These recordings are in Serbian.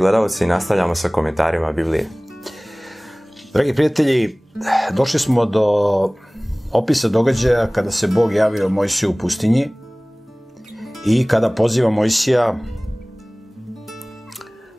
Gledalci, nastavljamo sa komentarima Biblije. Dragi prijatelji, došli smo do opisa događaja kada se Bog javio Mojsiju u pustinji i kada poziva Mojsija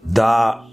da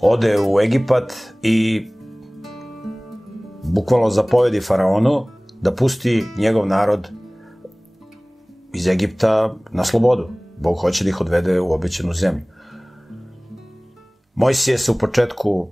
ode u Egipat i bukvalno zapovedi faraonu da pusti njegov narod iz Egipta na slobodu. Bog hoće da ih odvede u obećanu zemlju. Mojsije se u početku,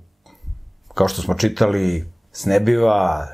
kao što smo čitali, snebiva,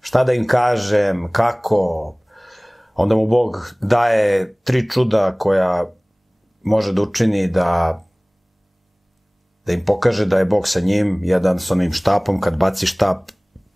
šta da im kažem, kako, onda mu Bog daje tri čuda koja može da učini da da im pokaže da je Bog sa njim, jedan s onim štapom, kad baci štap,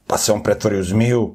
pa se on pretvori u zmiju,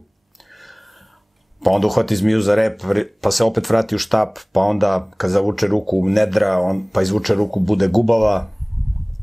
pa onda uhvati zmiju za rep, pa se opet vrati u štap, pa onda kad zavuče ruku nedra, on, pa izvuče ruku bude gubava,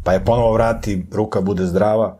pa je ponovo vrati, ruka bude zdrava.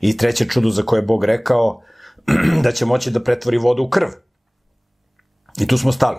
I treće čudo za koje je Bog rekao, da će moći da pretvori vodu u krv. I tu smo stali.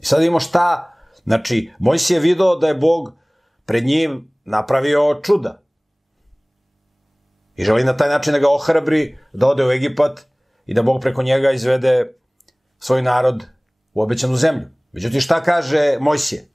I sad imamo šta, znači, Mojsi je video da je Bog pred njim napravio čuda. I želi na taj način da ga ohrabri, da ode u Egipat i da Bog preko njega izvede svoj narod u obećanu zemlju. Međutim, šta kaže Mojsije?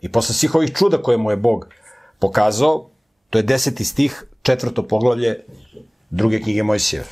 I posle svih ovih čuda koje mu je Bog pokazao, to je deseti stih, četvrto poglavlje druge knjige Mojsije.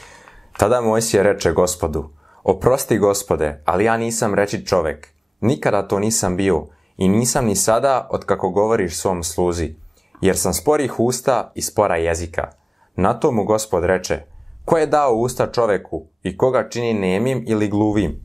Tada Mojsije reče gospodu, oprosti gospode, ali ja nisam reči čovek. Nikada to nisam bio i nisam ni sada od kako govoriš svom sluzi, jer sam sporih usta i spora jezika. Na to mu gospod reče, ko je dao usta čoveku i koga čini nemim ili gluvim?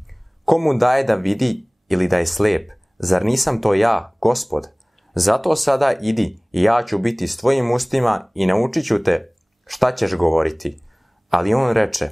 Komu daje da vidi ili da je slep? Zar nisam to ja, gospod? Zato sada idi i ja ću biti s tvojim ustima i naučit ću te šta ćeš govoriti. Ali on reče,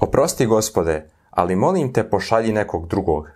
oprosti gospode, ali molim te pošalji nekog drugog.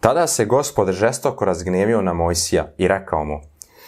Tada se gospod žestoko razgnevio na Mojsija i rekao mu,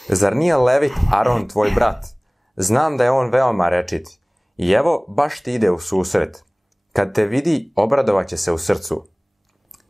zar nije Levit Aron tvoj brat? Znam da je on veoma rečit. I evo, baš ti ide u susret. Kad te vidi, obradovaće se u srcu.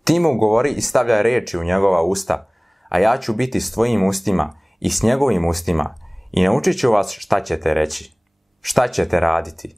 Ti mu govori i stavlja reči u njegova usta, a ja ću biti s tvojim ustima i s njegovim ustima i naučit ću vas šta ćete reći, šta ćete raditi.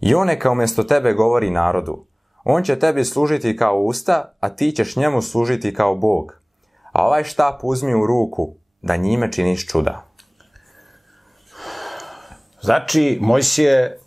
I on neka umjesto tebe govori narodu. On će tebi služiti kao usta, a ti ćeš njemu služiti kao Bog. A ovaj štap uzmi u ruku, da njime činiš čuda. Znači, Mojsije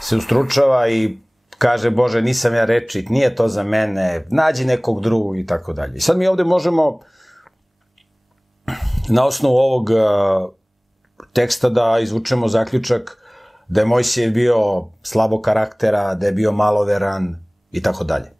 se ustručava i kaže, Bože, nisam ja rečit, nije to za mene, nađi nekog drugog i tako dalje. I sad mi ovde možemo na osnovu ovog teksta da izvučemo zaključak da je Mojsije bio slabo karaktera, da je bio maloveran i tako dalje.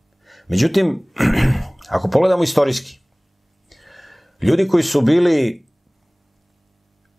Međutim, ako pogledamo istorijski, ljudi koji su bili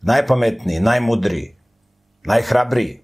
najpametniji, najmudriji, najhrabriji,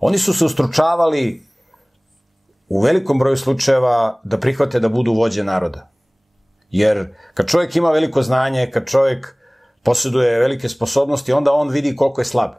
oni su se ustručavali u velikom broju slučajeva da prihvate da budu vođe naroda. Jer kad čovjek ima veliko znanje, kad čovjek posjeduje velike sposobnosti, onda on vidi koliko je slab.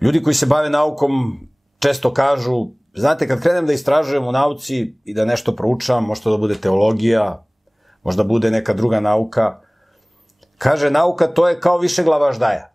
Ljudi koji se bave naukom često kažu, znate, kad krenem da istražujem u nauci i da nešto proučavam, možda da bude teologija, možda bude neka druga nauka, kaže, nauka to je kao više glava ždaja.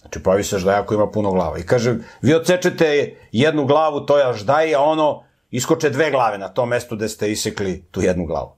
Znači, pojavi se ždaja koji ima puno glava. I kaže, vi odsečete jednu glavu, to je ždaj, a ono iskoče dve glave na tom mestu gde ste isekli tu jednu glavu.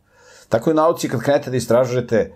Tako i u nauci, kad krenete da istražujete,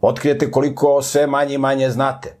otkrijete koliko sve manje i manje znate.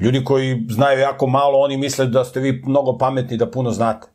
Ljudi koji znaju jako malo, oni misle da ste vi mnogo pametni, da puno znate.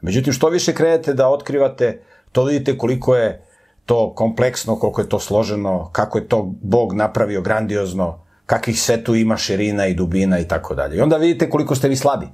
Međutim, što više krenete da otkrivate, to vidite koliko je to kompleksno, koliko je to složeno, kako je to Bog napravio grandiozno, kakvih sve tu ima širina i dubina i tako dalje. I onda vidite koliko ste vi slabi.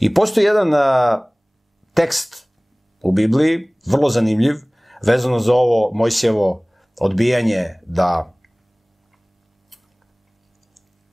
I postoji jedan a, tekst u Bibliji, vrlo zanimljiv, vezano za ovo Mojsjevo odbijanje da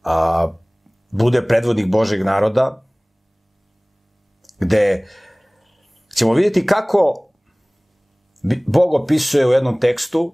a, bude predvodnik Božeg naroda, gde ćemo vidjeti kako Bog opisuje u jednom tekstu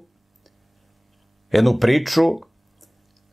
jednu priču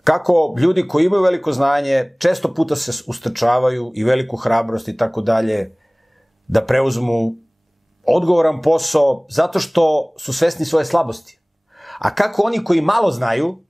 kako ljudi koji imaju veliko znanje često puta se ustrčavaju i veliku hrabrost i tako dalje da preuzmu odgovoran posao zato što su svesni svoje slabosti. A kako oni koji malo znaju,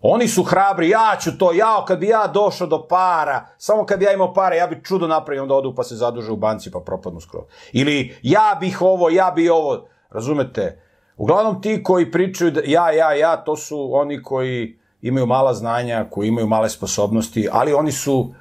oni su hrabri, ja ću to, ja, kad bi ja došao do para, samo kad bi ja imao pare, ja bi čudo napravio, onda odu pa se zaduže u banci pa propadnu skroz. Ili ja bih ovo, ja bih ovo, razumete? Uglavnom ti koji pričaju da ja, ja, ja, to su oni koji imaju mala znanja, koji imaju male sposobnosti, ali oni su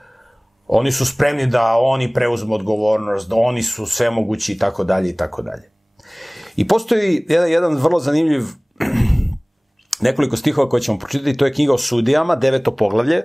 oni su spremni da oni preuzmu odgovornost, da oni su sve mogući i tako dalje i tako dalje. I postoji jedan, jedan vrlo zanimljiv nekoliko stihova koje ćemo pročitati, to je knjiga o sudijama, deveto poglavlje.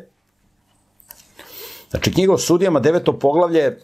Znači, knjiga o sudijama, deveto poglavlje,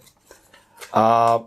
a,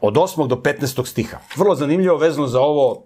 od 8. do 15. stiha. Vrlo zanimljivo vezano za ovo,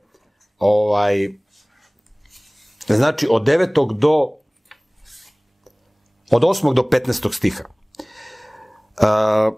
ovaj, znači, od 9. do od 8. do 15. stiha. A,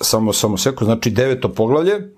samo, samo seko, znači deveto poglavlje,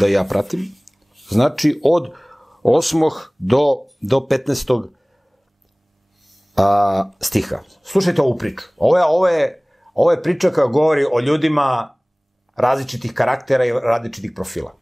da ja pratim, znači od 8. do, do 15. A, stiha. Slušajte ovu priču. Ovo je, ovo je, ovo je priča koja govori o ljudima različitih karaktera i različitih profila.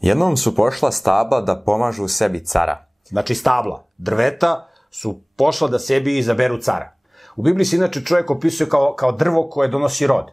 Jednom su pošla stabla da pomažu sebi cara. Znači stabla, drveta su pošla da sebi izaberu cara. U Bibliji se inače čovjek opisuje kao, kao drvo koje donosi rod.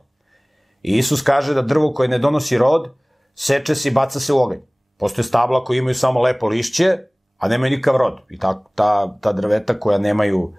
I Isus kaže da drvo koje ne donosi rod, seče se i baca se u oganj. Postoje stabla koji imaju samo lepo lišće, a nemaju nikav rod. I ta, ta, ta drveta koja nemaju,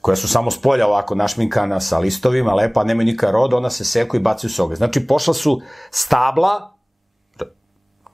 koja su samo s polja ovako našminkana sa listovima, lepa, a nemaju nikav rod, ona se seku i bacaju se oganj. Znači, pošla su stabla,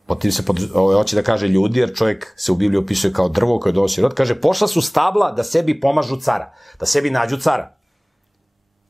potim se pod, ovo, hoće da kaže ljudi, jer čovjek se u Bibliji opisuje kao drvo koje donosi rod, kaže, pošla su stabla da sebi pomažu cara, da sebi nađu cara.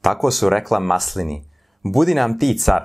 Tako su rekla maslini, budi nam ti car.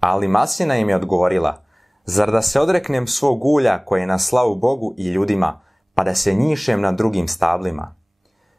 Ali maslina im je odgovorila, zar da se odreknem svog ulja koje je na slavu Bogu i ljudima, pa da se njišem na drugim stablima?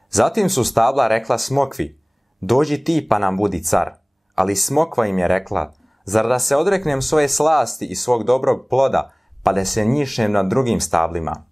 Zatim su stabla rekla smokvi, dođi ti pa nam budi car. Ali smokva im je rekla, zar da se odreknem svoje slasti i svog dobrog ploda, pa da se njišem na drugim stablima?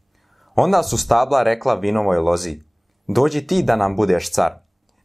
Onda su stabla rekla vinovoj lozi, dođi ti da nam budeš car.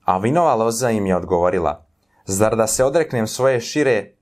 A vinova loza im je odgovorila, zar da se odreknem svoje šire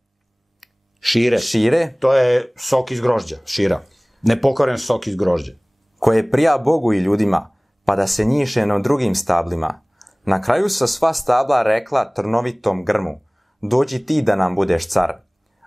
Šire. šire, To je sok iz grožđa, šira. Nepokoren sok iz grožđa. koje prija Bogu i ljudima, pa da se njiše na drugim stablima. Na kraju su sva stabla rekla trnovitom grmu, dođi ti da nam budeš car.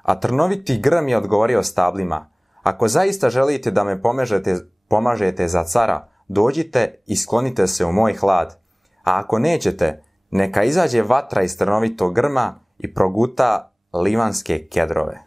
A trnoviti grm je odgovorio stablima, ako zaista želite da me pomažete, pomažete za cara, dođite i sklonite se u moj hlad. A ako nećete, neka izađe vatra iz trnovitog grma i proguta livanske kedrove.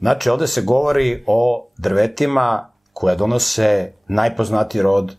Znači, ovde se govori o drvetima koja donose najpoznatiji rod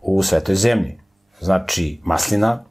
u svetoj zemlji. Znači, maslina,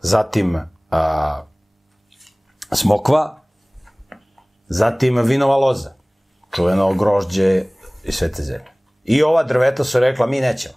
zatim a, smokva, zatim vinova loza, čuveno grožđe i svete zemlje. I ova drveta su rekla, mi nećemo.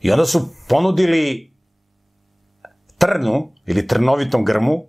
I onda su ponudili trnu, ili trnovitom grmu,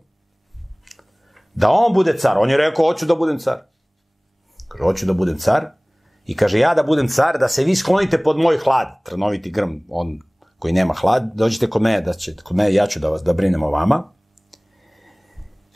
da on bude car. On je rekao, hoću da budem car. Kaže, hoću da budem car. I kaže, ja da budem car, da se vi sklonite pod moj hlad. Trnoviti grm, on koji nema hlad, dođite kod mene, da će, kod mene ja ću da vas, da brinem o vama.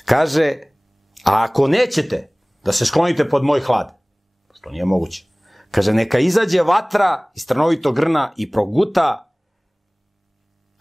Kaže, a ako nećete da se sklonite pod moj hlad, što nije moguće, kaže, neka izađe vatra iz trnovitog grna i proguta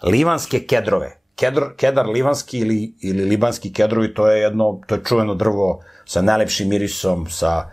livanske kedrove. Kedr, kedar livanski ili, ili libanski kedrovi, to je jedno, to je čuveno drvo sa najlepšim mirisom, sa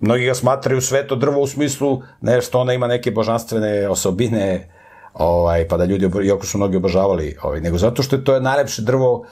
mnogi ga smatraju sveto drvo u smislu ne što ona ima neke božanstvene osobine, ovaj, pa da ljudi, iako su mnogi obožavali, ovaj, nego zato što je to je najlepše drvo,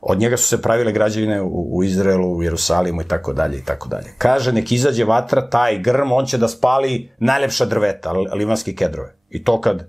od njega su se pravile građevine u, u Izraelu, u Jerusalimu i tako dalje i tako dalje. Kaže, nek izađe vatra, taj grm, on će da spali najlepša drveta, li- livanske kedrove. I to kad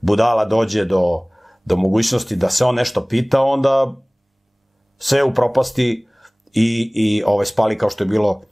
budala dođe do, do mogućnosti da se on nešto pita, onda sve u propasti i, i ovaj, spali kao što je bilo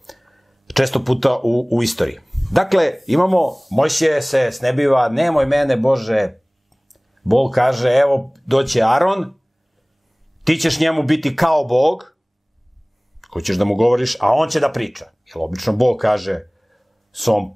često puta u, u istoriji. Dakle, imamo, Mojsije se snebiva, nemoj mene, Bože, Bog kaže, evo, doće Aron, ti ćeš njemu biti kao Bog, koji ćeš da mu govoriš, a on će da priča. Jer obično Bog kaže svom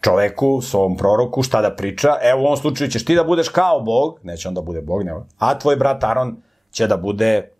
čoveku, svom proroku, šta da priča. Evo u ovom slučaju ćeš ti da budeš kao Bog, neće on da bude Bog, nema. A tvoj brat Aron će da bude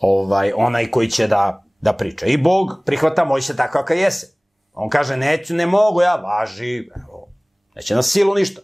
ovaj, onaj koji će da da priča. I Bog prihvata Mojsija tako kakav jese. On kaže, neću, ne mogu ja, važi, evo, neće na silu ništa.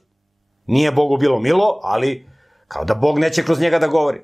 Nije Bogu bilo milo, ali kao da Bog neće kroz njega da govori.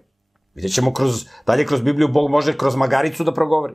Vidjet ćemo kroz, dalje kroz Bibliju, Bog može kroz magaricu da progovori.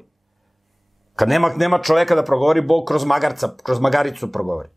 Kad nema, nema čoveka da progovori, Bog kroz magarca, kroz magaricu progovori.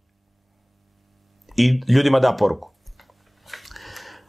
I ljudima da poruku.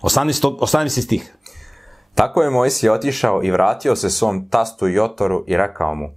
18, 18 stih. Tako je Mojsije otišao i vratio se svom tastu Jotoru i rekao mu,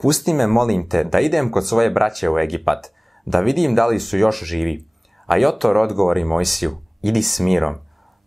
pusti me, molim te, da idem kod svoje braće u Egipat, da vidim da li su još živi. A Jotor odgovori Mojsiju, idi s mirom.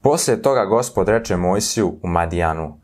Poslije toga gospod reče Mojsiju u Madijanu,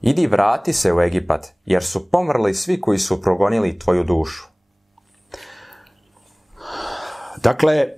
idi vrati se u Egipat, jer su pomrli svi koji su progonili tvoju dušu. Dakle,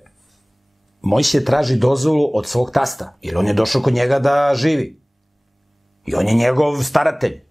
Mojsije traži dozvolu od svog tasta, jer on je došao kod njega da živi. I on je njegov staratelj.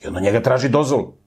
I on od njega traži dozvolu.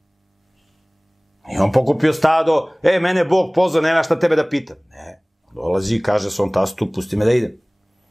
I on pokupio stado, e, mene Bog pozvao, nema šta tebe da pitam. Ne, dolazi i kaže svom tastu, pusti me da idem.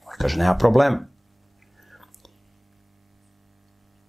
On kaže, nema problema.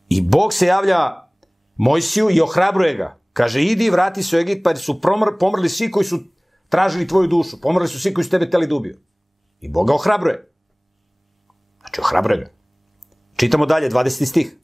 I Bog se javlja Mojsiju i ohrabruje ga. Kaže, idi i vrati se u Egipt, pa su promr, pomrli svi koji su tražili tvoju dušu. Pomrli su svi koji su tebe teli da ubiju. I Bog ga ohrabruje. Znači, ohrabruje ga. Čitamo dalje, 20. stih.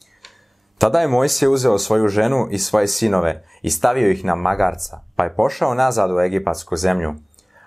Tada je Mojsije uzeo svoju ženu i svoje sinove i stavio ih na magarca, pa je pošao nazad u egipatsku zemlju.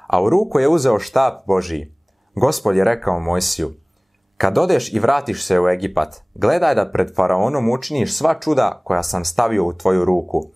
A u ruku je uzeo štap Božiji. Gospod je rekao Mojsiju, kad odeš i vratiš se u Egipat, gledaj da pred faraonom učiniš sva čuda koja sam stavio u tvoju ruku,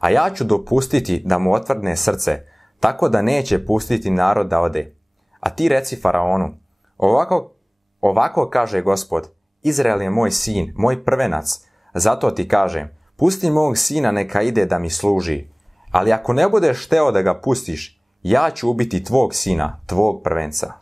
a ja ću dopustiti da mu otvrdne srce, tako da neće pustiti narod da ode. A ti reci faraonu, ovako, ovako kaže gospod, Izrael je moj sin, moj prvenac, zato ti kažem, pusti mog sina neka ide da mi služi, ali ako ne budeš hteo da ga pustiš, ja ću ubiti tvog sina, tvog prvenca.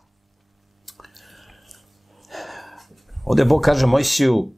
Ovde Bog kaže Mojsiju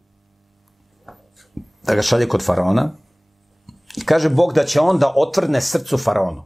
da ga šalje kod faraona i kaže Bog da će on da otvrdne srcu faraonu.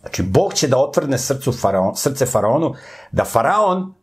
Znači, Bog će da otvrdne srcu faraon, srce faraonu, da faraon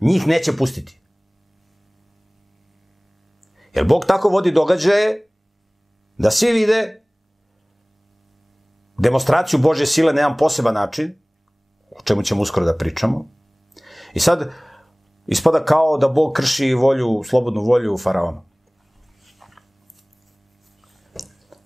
njih neće pustiti. Jer Bog tako vodi događaje da svi vide demonstraciju Božje sile na jedan poseban način, o čemu ćemo uskoro da pričamo. I sad, ispada kao da Bog krši volju, slobodnu volju faraona.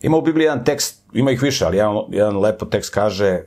Ima u Bibliji jedan tekst, ima ih više, ali jedan, jedan lepo tekst kaže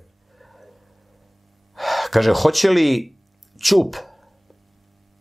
kaže, hoće li ćup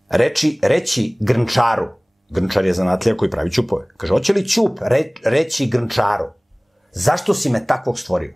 reći, reći grnčaru, grnčar je zanatlija koji pravi ćupove, kaže, hoće li ćup re, reći grnčaru, zašto si me takvog stvorio?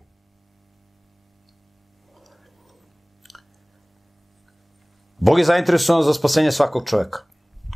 Bog je zainteresovan za spasenje svakog čoveka.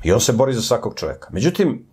I on se bori za svakog čoveka. Međutim,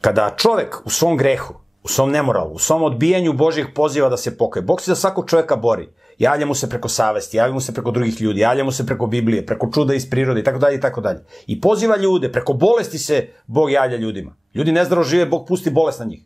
kada čovek u svom grehu, u svom nemoralu, u svom odbijanju Božih poziva da se pokaje, Bog se za svakog čoveka bori. Javlja mu se preko savesti, javlja mu se preko drugih ljudi, javlja mu se preko Biblije, preko čuda iz prirode i tako dalje i tako dalje. I poziva ljude, preko bolesti se Bog javlja ljudima. Ljudi nezdravo žive, Bog pusti bolest na njih.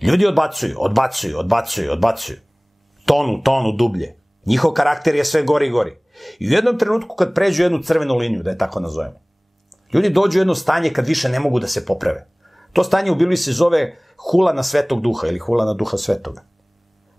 Ljudi odbacuju, odbacuju, odbacuju, odbacuju. Tonu, tonu, dublje. Njihov karakter je sve gori i gori. I u jednom trenutku kad pređu jednu crvenu liniju, da je tako nazovemo, ljudi dođu u jedno stanje kad više ne mogu da se poprave. To stanje u Bibliji se zove hula na svetog duha ili hula na duha svetoga.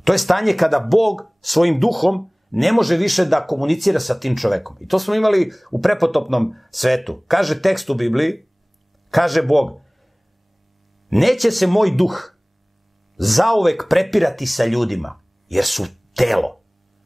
To je stanje kada Bog svojim duhom ne može više da komunicira sa tim čovekom. I to smo imali u prepotopnom svetu. Kaže tekst u Bibliji, kaže Bog, neće se moj duh zauvek prepirati sa ljudima, jer su telo.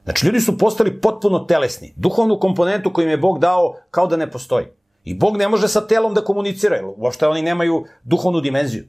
Znači, ljudi su postali potpuno telesni. Duhovnu komponentu koju im je Bog dao kao da ne postoji. I Bog ne može sa telom da komunicira, jer uopšte oni nemaju duhovnu dimenziju.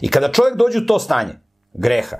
I kada čovjek dođe u to stanje, greha,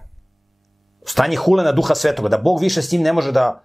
stanje hulena duha svetoga, da Bog više s njim ne može da...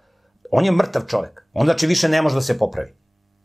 On je mrtav čovjek. On znači više ne može da se popravi.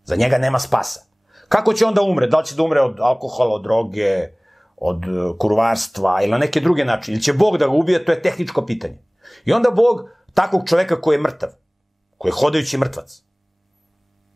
Za njega nema spasa. Kako će onda umre? Da li će da umre od alkohola, od droge, od e, kurvarstva ili na neke druge načine? Ili će Bog da ga ubije? To je tehničko pitanje. I onda Bog takvog čoveka koji je mrtav, koji je hodajući mrtvac.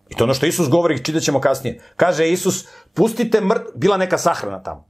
I to ono što Isus govori, čitat ćemo kasnije. Kaže Isus, pustite mrt... Bila neka sahrana tamo.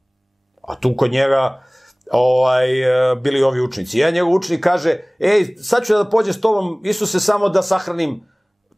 A tu kod njega ovaj, e, bili ovi učnici. Jedan njegov učenik kaže, ej, sad ću da pođem s tobom, Isuse, samo da sahranim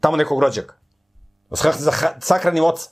tamo nekog rođaka. Da sahranim oca.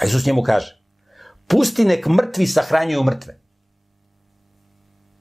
A Isus njemu kaže, pusti nek mrtvi sahranjuju mrtve.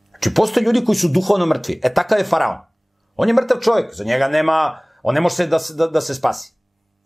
Znači, postoje ljudi koji su duhovno mrtvi. E, takav je faraon. On je mrtav čovjek, za njega nema, on ne može se da, da, da se spasi.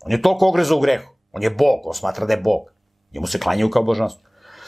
On je toliko ogrezao u grehu. On je Bog, on smatra da je Bog. Njemu se klanjaju kao božanstvo.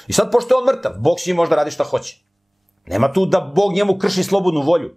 I sad, pošto je on mrtav, Bog s njim može da radi šta hoće. Nema tu da Bog njemu krši slobodnu volju.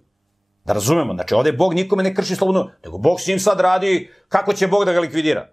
Da razumemo, znači ovde Bog nikome ne krši slobodnu, nego Bog s njim sad radi kako će Bog da ga likvidira.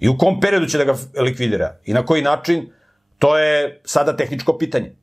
I u kom periodu će da ga likvidira. I na koji način, to je sada tehničko pitanje.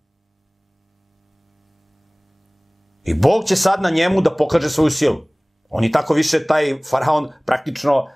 I Bog će sad na njemu da pokaže svoju silu. On i tako više, taj faraon, praktično,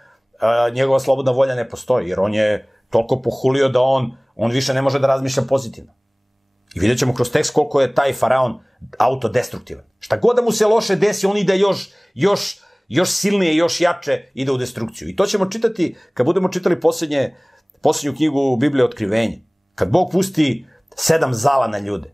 njegova slobodna volja ne postoji, jer on je toliko pohulio da on, on više ne može da razmišlja pozitivno. I vidjet ćemo kroz tekst koliko je taj faraon autodestruktivan. Šta god da mu se loše desi, on ide još, još, još silnije, još jače ide u destrukciju. I to ćemo čitati, kad budemo čitali poslednje, poslednju knjigu Biblije Otkrivenje. Kad Bog pusti sedam zala na ljude.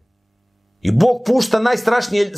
I Bog pušta najstrašnije,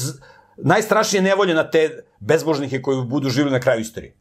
najstrašnije nevolje na te bezbožnike koji budu živjeli na kraju istorije.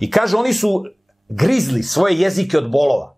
I kaže, oni su grizli svoje jezike od bolova.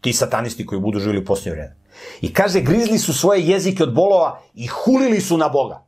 Ti satanisti koji budu živjeli u posljednje vreme. I kaže, grizli su svoje jezike od bolova i hulili su na Boga.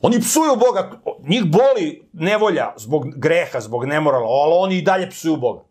Oni psuju Boga, njih boli nevolja zbog greha, zbog nemorala, ali oni i dalje psuju Boga.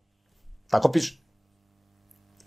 Tako piše.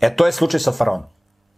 E, to je slučaj sa faraonom.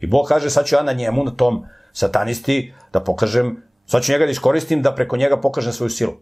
I Bog kaže, sad ću ja na njemu, na tom satanisti, da pokažem, sad ću njega da iskoristim da preko njega pokažem svoju silu.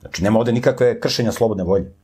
Znači, nema ovde nikakve kršenja slobodne volje.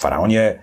Faraon je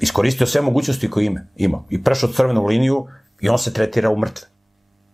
iskoristio sve mogućnosti koje ime, ima. I prešao crvenu liniju i on se tretira u mrtve.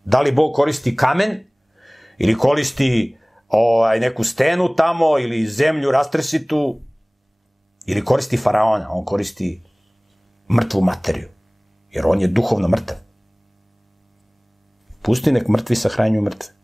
Da li Bog koristi kamen ili koristi ovaj, neku stenu tamo ili zemlju rastresitu ili koristi faraona, on koristi mrtvu materiju. Jer on je duhovno mrtav. Pusti nek mrtvi sahranjuju mrtve.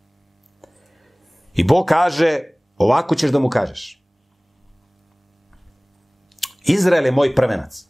I Bog kaže, ovako ćeš da mu kažeš. Izrael je moj prvenac.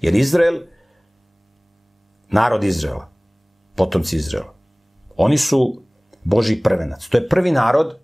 Jer Izrael narod Izraela, potomci Izraela. Oni su Boži prvenac. To je prvi narod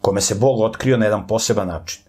kome se Bog otkrio na jedan poseban način.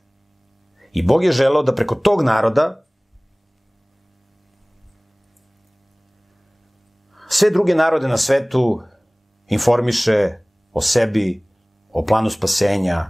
I Bog je želeo da preko tog naroda sve druge narode na svetu informiše o sebi, o planu spasenja,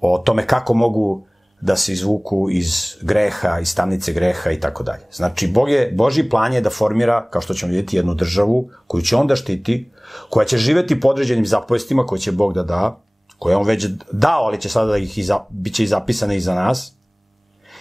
o tome kako mogu da se izvuku iz greha, iz tamnice greha i tako dalje. Znači, Bog je, Boži plan je da formira, kao što ćemo vidjeti, jednu državu koju će onda štiti, koja će živeti po određenim zapovestima koje će Bog da da, koje on već dao, ali će sada da ih iza, bit će i zapisane i za nas.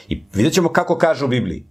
I vidjet ćemo kako kaže u Bibliji.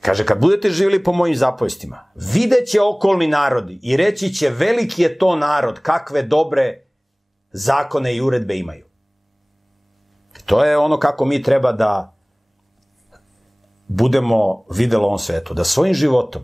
Kaže, kad budete živjeli po mojim zapovestima, vidjet će okolni narodi i reći će, veliki je to narod, kakve dobre zakone i uredbe imaju. To je ono kako mi treba da budemo videlo on svetu, da svojim životom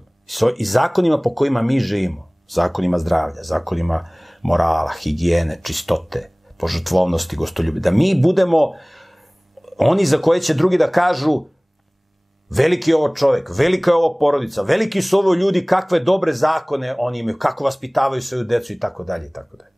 i zakonima po kojima mi živimo, zakonima zdravlja, zakonima morala, higijene, čistote, požrtvovnosti, gostoljubi, da mi budemo oni za koje će drugi da kažu veliki je ovo čovek, velika je ovo porodica, veliki su ovo ljudi, kakve dobre zakone oni imaju, kako vaspitavaju svoju decu i tako dalje i tako dalje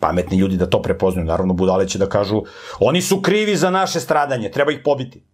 pametni ljudi da to prepoznaju. Naravno, budale će da kažu, oni su krivi za naše stradanje, treba ih pobiti.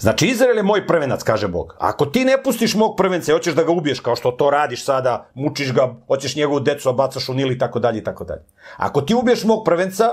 Znači, Izrael je moj prvenac, kaže Bog. Ako ti ne pustiš mog prvenca i hoćeš da ga ubiješ, kao što to radiš sada, mučiš ga, hoćeš njegovu decu, bacaš u nili i tako dalje i tako dalje. Ako ti ubiješ mog prvenca,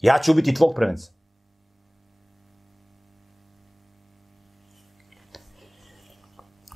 ja ću ubiti tvog prvenca.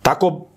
Tako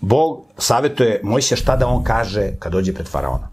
Bog savjetuje Mojsija šta da on kaže kad dođe pred faraona.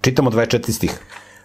Čitamo 24 stih.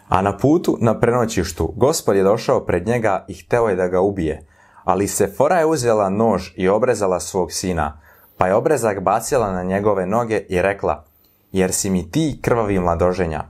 A na putu, na prenoćištu, gospod je došao pred njega i hteo je da ga ubije. Ali Sefora je uzela nož i obrezala svog sina, pa je obrezak bacila na njegove noge i rekla, jer si mi ti krvavi mladoženja.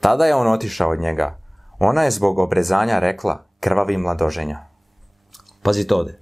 Tada je on otišao od njega. Ona je zbog obrezanja rekla, krvavi mladoženja. Pazite ovde.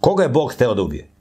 Koga je Bog hteo da ubije?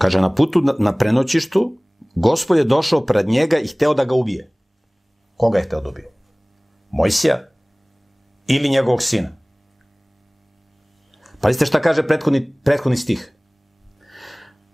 Kaže, na putu na, na prenoćištu, gospod je došao pred njega i hteo da ga ubije. Koga je hteo da ubije? Mojsija ili njegovog sina? Pazite šta kaže prethodni, prethodni stih.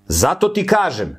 Zato ti kažem,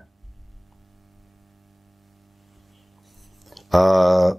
a,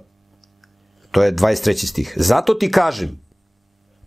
to je 23. stih. Zato ti kažem,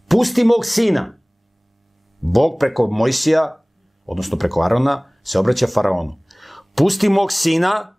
pusti mog sina. Bog preko Mojsija, odnosno preko Arona, se obraća faraonu. Pusti mog sina,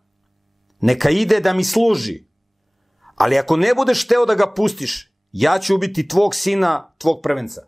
neka ide da mi služi. Ali ako ne budeš teo da ga pustiš, ja ću ubiti tvog sina, tvog prvenca.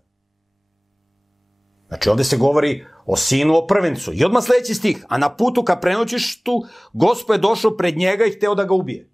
Znači ovde se govori o sinu, o prvencu. I odmah sledeći stih. A na putu ka prenoćištu, gospo je došao pred njega i hteo da ga ubije.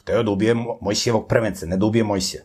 Hteo da ubije Mojsijevog prvenca, ne da ubije Mojsija.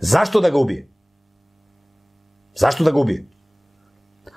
Zašto da ga ubije? Zašto da ga ubije?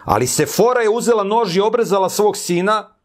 Ali Sefora je uzela nož i obrezala svog sina,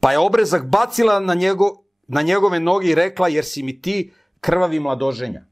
pa je obrezak bacila na, njego, na njegove noge i rekla, jer si mi ti krvavi mladoženja.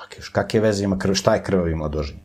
Kakve, kakve veze ima krv, šta je krvavi mladoženja?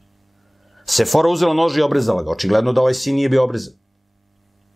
Sefora uzela nož i obrezala ga. Očigledno da ovaj sin nije bio obrezan.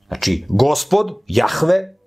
Znači, gospod, Jahve,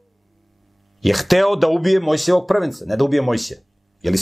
je hteo da ubije Mojsijevog prvenca, ne da ubije Mojsija. Jeli,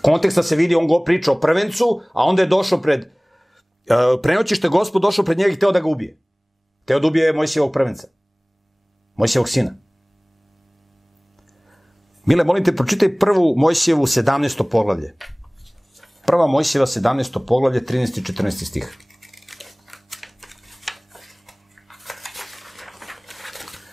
konteksta se vidi, on go priča o prvencu, a onda je došao pred, uh, prenoćište gospod došao pred njega i hteo da ga ubije. Hteo da ubije Mojsijevog prvenca. Mojsijevog sina. Mile, molim te, pročitaj prvu Mojsijevu 17. poglavlje. Prva Mojsijeva 17. poglavlje, 13. i 14. stih.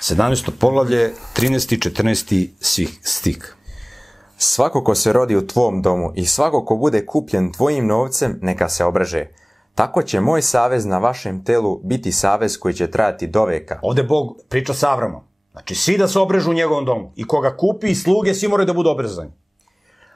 Sedamnesto poglavlje, 13. i 14. svih stih. Svako ko se rodi u tvom domu i svako ko bude kupljen tvojim novcem, neka se obreže. Tako će moj savez na vašem telu biti savez koji će trajati do veka. Ovde Bog priča sa Avramom. Znači, svi da se obrežu u njegovom domu. I koga kupi i sluge, svi moraju da budu obrezani.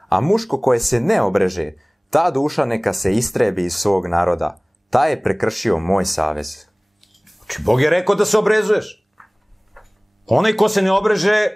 A muško koje se ne obreže, ta duša neka se istrebi iz svog naroda. Ta je prekršio moj savez. Znači, Bog je rekao da se obrezuješ. Onaj ko se ne obreže,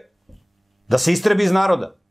da se istrebi iz naroda.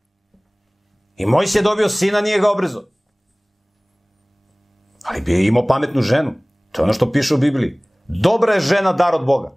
I moj se je dobio sina, nije ga obrezao. Ali bi je imao pametnu ženu. To je ono što piše u Bibliji. Dobra je žena dar od Boga.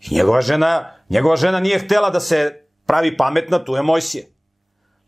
I njegova žena, njegova žena nije htela da se pravi pametna, tu je Mojsije.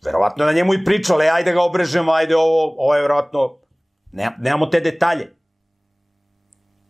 Verovatno je na njemu i pričala, ajde ga obrežemo, ajde ovo, ovo je verovatno, ne, nemamo te detalje.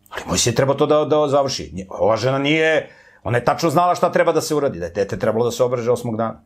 Ali Mojsije treba to da, da završi. Ova žena nije, ona je tačno znala šta treba da se uradi, da je dete trebalo da se obreže osmog dana.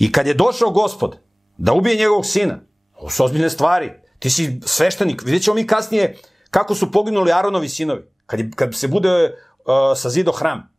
I kad je došao gospod da ubije njegovog sina, ovo su ozbiljne stvari, ti si sveštenik, vidjet ćemo mi kasnije kako su poginuli Aronovi sinovi, kad, je, kad se bude uh, sazido hram.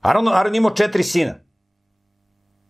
Aron, Aron imao četiri sina.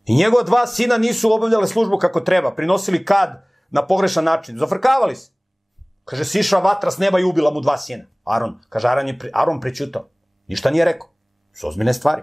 I njegova dva sina nisu obavljale službu kako treba, prinosili kad na pogrešan način, zafrkavali se. Kaže, sišla vatra s neba i ubila mu dva sina. Aron, kaže, Aron, je, Aron prećutao. Ništa nije rekao. Su ozbiljne stvari.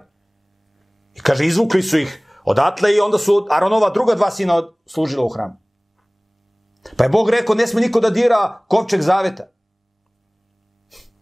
I kaže, izvukli su ih odatle i onda su Aronova druga dva sina služila u hramu. Pa je Bog rekao, ne sme niko da dira kovčeg zaveta.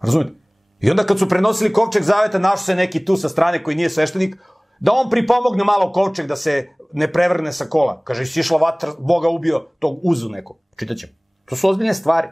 Razumite? I onda kad su prenosili kovčeg zaveta, našao se neki tu sa strane koji nije sveštenik, da on pripomogne malo kovčeg da se ne prevrne sa kola. Kaže, si išla vatra, Boga ubio tog uzu neko. Čitaćemo. To su ozbiljne stvari.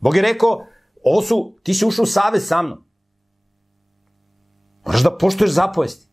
Bog je rekao, ovo su, ti si ušao u savez sa mnom. Moraš da poštuješ zapovesti.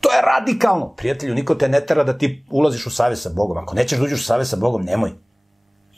To je radikalno. Prijatelju, niko te ne tera da ti ulaziš u savez sa Bogom. Ako nećeš da uđeš u savez sa Bogom, nemoj.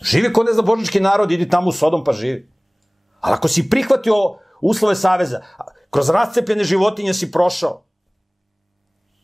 Živi kod ne zna božnički narod, idi tamo u Sodom pa živi. Ali ako si prihvatio uslove saveza, kroz rascepljene životinje si prošao,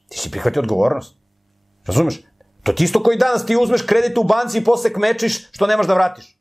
ti si prihvatio odgovornost. Razumeš? To ti isto koji danas ti uzmeš kredit u banci i posle kmečiš što nemaš da vratiš.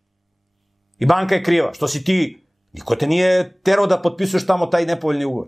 I banka je kriva. Što si ti, niko te nije terao da potpisuješ tamo taj nepovoljni ugovor.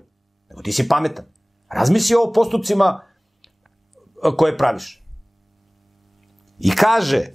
Nego ti si pametan. Razmisli o postupcima koje praviš. I kaže,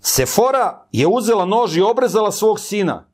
Sefora je uzela nož i obrezala svog sina.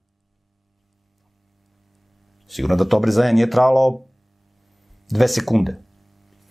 Sigurno da to obrezanje nije trajalo dve sekunde.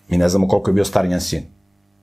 Mi ne znamo koliko je bio star njen sin.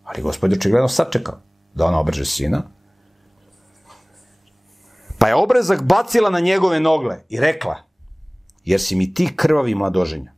Ali gospod je očigledno sačekao da ona obreže sina. Pa je obrezak bacila na njegove nogle i rekla, jer si mi ti krvavi mladoženja.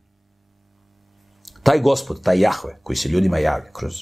Taj gospod, taj Jahve, koji se ljudima javlja kroz,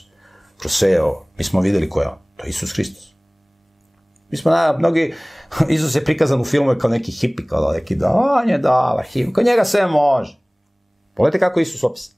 kroz sve ovo, mi smo videli ko je on. To je Isus Hristos. Mi smo, na, mnogi, Isus je prikazan u filmu kao neki hipi, kao da neki, da, on je dobar, hipi, kod njega sve može. Pogledajte kako Isus opisan.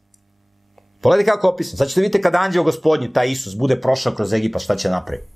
Pogledajte kako je opisan. Sad ćete vidite kad anđeo gospodnji, taj Isus, bude prošao kroz Egipa, šta će napraviti.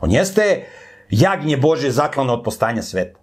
On jeste jagnje Božje zaklano od postanja sveta.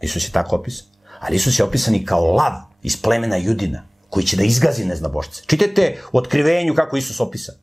Isus je tako opisan. Ali Isus je opisan i kao lav iz plemena Judina, koji će da izgazi neznabošce. Čitajte u otkrivenju kako Isus opisan.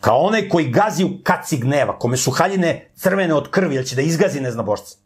Kao onaj koji gazi u kaci gneva, kome su haljine crvene od krvi, jer će da izgazi neznabošce.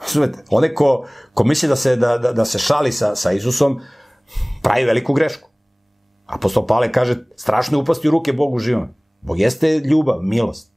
Razumete? Onaj ko, ko misli da se, da, da, da se šali sa, sa Isusom, pravi veliku grešku. Apostol Pavle kaže, strašno je upasti u ruke Bogu živom. Bog jeste ljubav, milost.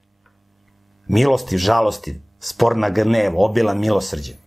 Milosti, žalosti, sporna gnev, obila milosrđe.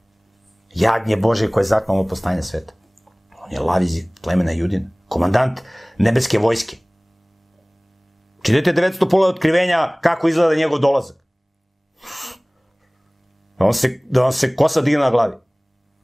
Jagnje Bože koje je zaknalo postanje sveta. On je laviz plemena Judina. Komandant nebeske vojske. Čitajte 900 pola otkrivenja kako izgleda njegov dolazak. Da on se, da on se kosa digne na glavi.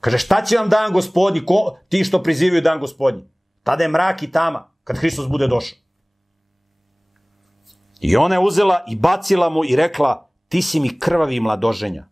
Kaže, šta će vam dan gospodnji, ko, ti što prizivaju dan gospodnji? Tada je mrak i tama, kad Hristos bude došao. I ona je uzela i bacila mu i rekla, ti si mi krvavi mladoženja.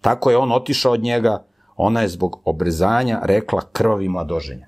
Tako je on otišao od njega, ona je zbog obrezanja rekla krvavi mladoženja.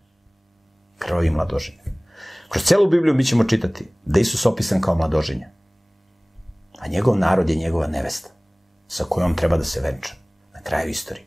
Krvavi mladoženja. Kroz celu Bibliju mi ćemo čitati da Isus opisan kao mladoženja. A njegov narod je njegova nevesta, sa kojom treba da se venča na kraju istorije.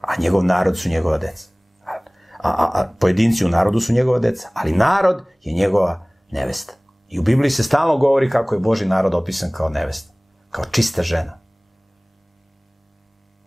A njegov narod su njegova deca. A, a, a pojedinci u narodu su njegova deca, ali narod je njegova nevesta. I u Bibliji se stalno govori kako je Boži narod opisan kao nevesta, kao čista žena.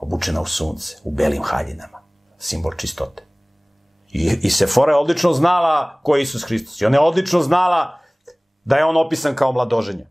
Obučena u sunce, u belim haljinama, simbol čistote. I, i Sefora je odlično znala ko je Isus Hristos. I ona je odlično znala da je on opisan kao mladoženja.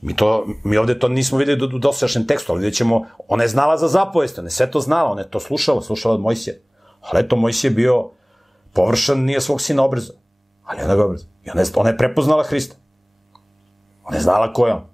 Mi, to, mi ovde to nismo videli u dosadašnjem tekstu, ali vidjet ćemo, ona je znala za zapovest, ona je sve to znala, ona je to slušala, slušala od Mojsije. Ali eto, Mojsije bio površan, nije svog sina obrazao. Ali ona ga obrazao. I ona je, ona je prepoznala Hrista. Ona je znala ko je on.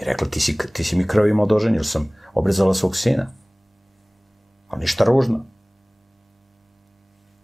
I rekla, ti si, ti si mi krv imao doženje, jer sam obrezala svog sina. A ništa ružno.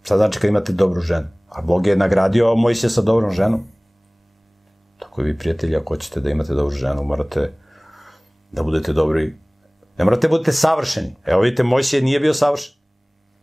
Šta znači kad imate dobru ženu? A Bog je nagradio Mojsije sa dobrom ženom. Tako i vi, prijatelji, ako hoćete da imate dobru ženu, morate da budete dobri. Ne morate da budete savršeni. Evo vidite, Mojsije nije bio savršen.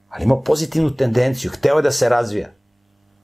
Ali imao pozitivnu tendenciju. Hteo je da se razvija.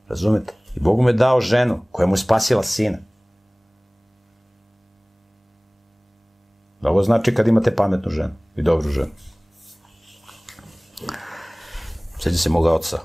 Razumete? I Bog mu je dao ženu koja mu je spasila sina. Da ovo znači kad imate pametnu ženu i dobru ženu. Sjeća se moga oca.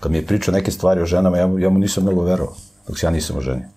Kad mi je pričao neke stvari o ženama, ja, ja mu nisam mnogo verovao, dok se ja nisam oženio.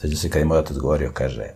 Sjeća se kad je moj otac govorio, kaže,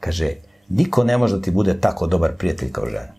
kaže, niko ne može da ti bude tako dobar prijatelj kao žena.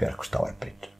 Ja rekao, šta ovaj priča?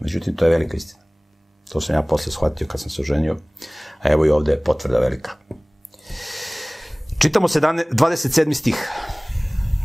Međutim, to je velika istina. To sam ja posle shvatio kad sam se oženio, a evo i ovde je potvrda velika. Čitamo se 27. stih.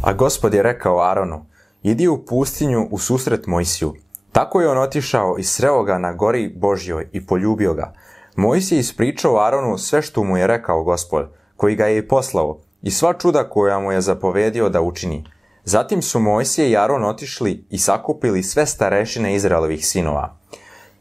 A gospod je rekao Aronu, idi u pustinju u susret Mojsiju. Tako je on otišao i sreo ga na gori Božjoj i poljubio ga. Mojsije ispričao Aronu sve što mu je rekao gospod, koji ga je i poslao, i sva čuda koja mu je zapovedio da učini. Zatim su Mojsije i Aron otišli i sakupili sve starešine Izraelovih sinova.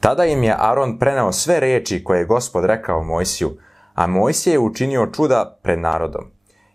Tada im je Aron preneo sve reči koje je gospod rekao Mojsiju, a Mojsije je učinio čuda pred narodom.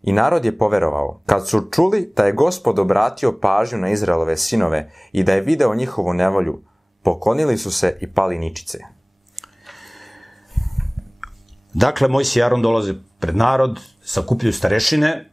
I narod je poverovao. Kad su čuli da je gospod obratio pažnju na Izraelove sinove i da je video njihovu nevolju, poklonili su se i pali ničice. Dakle, Mojsije i Aron dolaze pred narod, sakupljaju starešine,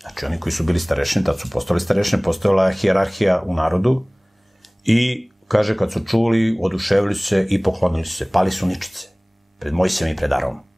znači oni koji su bili starešine, tad su postali starešine, postojala je hijerarhija u narodu i, kaže, kad su čuli, oduševili su se i poklonili su se, pali su ničice pred Mojsijem i pred Aronom.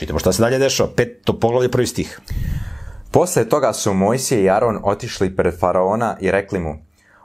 Čitamo šta se dalje dešava. Peto poglavlje, prvi stih. Posle toga su Mojsije i Aron otišli pred faraona i rekli mu,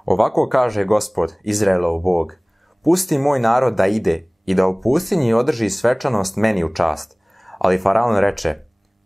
Ovako kaže gospod, Izraelov bog, pusti moj narod da ide i da u pustinji održi svečanost meni u čast. Ali faraon reče,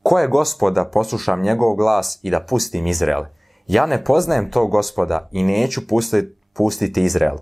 ko je gospod da poslušam njegov glas i da pustim Izrael? Ja ne poznajem tog gospoda i neću pustiti, pustiti Izrael.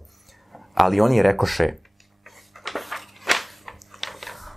Ali oni rekoše,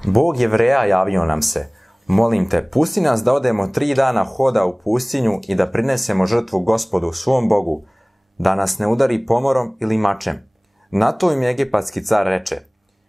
Bog jevreja javio nam se, molim te, pusti nas da odemo tri dana hoda u pustinju i da prinesemo žrtvu gospodu, svom Bogu, da nas ne udari pomorom ili mačem. Na to im egipatski car reče,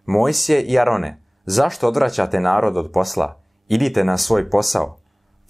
Mojsije i Arone, zašto odvraćate narod od posla? Idite na svoj posao.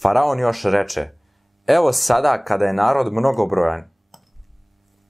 Faraon još reče, evo sada kada je narod mnogobrojan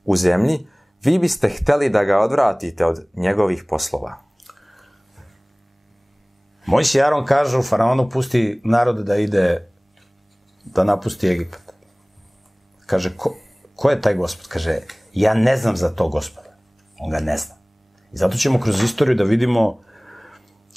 u zemlji, vi biste hteli da ga odvratite od njegovih poslova. Mojsi i Aron kažu faraonu pusti narod da ide da napusti Egipat. Kaže, ko, ko je taj gospod? Kaže, ja ne znam za to gospoda. On ga ne zna. I zato ćemo kroz istoriju da vidimo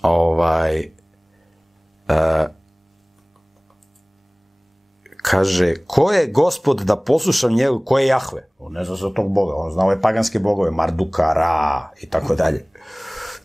ovaj, uh, kaže, ko je gospod da poslušam njega, ko je Jahve? On ne zna za tog boga, on zna ove paganske bogove, Marduka, Ra i tako dalje.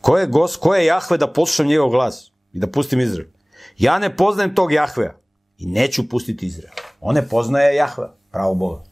Ko je, gos, ko je Jahve da poslušam njegov glas i da pustim Izrael? Ja ne poznajem tog Jahvea i neću pustiti Izrael. On ne poznaje Jahvea, pravo Boga.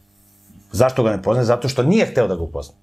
Zašto ga ne poznaje? Zato što nije hteo da ga upozna.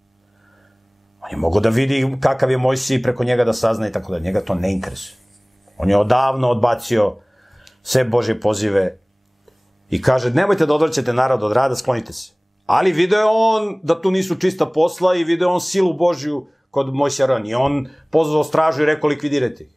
On je mogao da vidi kakav je Mojsi i preko njega da sazna i tako da. Njega to ne interesuje. On je odavno odbacio sve Božje pozive i kaže, nemojte da odvraćate narod od rada, sklonite se. Ali video je on da tu nisu čista posla i video on silu Božju kod Mojsija Aron. I on pozvao stražu i rekao likvidirajte ih.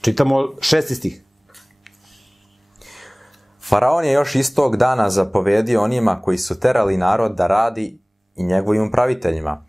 Čitamo šesti stih. Faraon je još istog dana zapovedio onima koji su terali narod da radi i njegovim upraviteljima.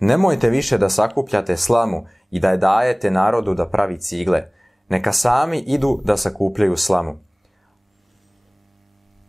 Nemojte više da sakupljate slamu i da je dajete narodu da pravi cigle. Neka sami idu da sakupljaju slamu.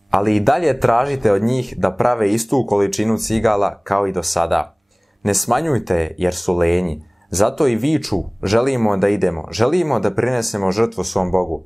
Ali i dalje tražite od njih da prave istu količinu cigala kao i do sada. Ne smanjujte je jer su lenji. Zato i viču, želimo da idemo, želimo da prinesemo žrtvu svom Bogu.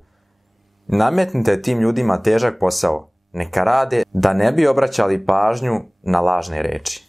Nametnite tim ljudima težak posao, neka rade da ne bi obraćali pažnju na lažne reči.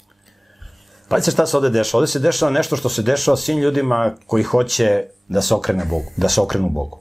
Pazite šta se ovde dešava. Ovde se dešava nešto što se dešava svim ljudima koji hoće da se okrene Bogu, da se okrenu Bogu.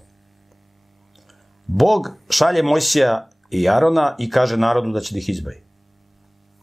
Bog šalje Mojsija i Arona i kaže narodu da će da ih izbavi.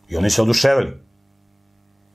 I oni se oduševili.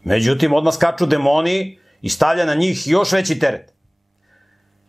Međutim, odmah skaču demoni i stavlja na njih još veći teret.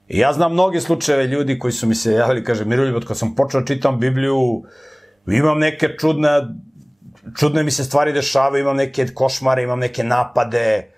I ja znam mnoge slučajeve ljudi koji su mi se javili, kaže, Miroljub, kad sam počeo da čitam Bibliju, imam neke čudne, čudne mi se stvari dešavaju, imam neke košmare, imam neke napade,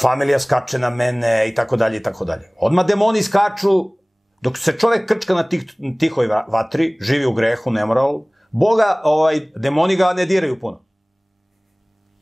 familija skače na mene i tako dalje i tako dalje. Odmah demoni skaču, dok se čovek krčka na tih, tihoj vatri, živi u grehu, nemoral, Boga, ovaj, demoni ga ne diraju puno.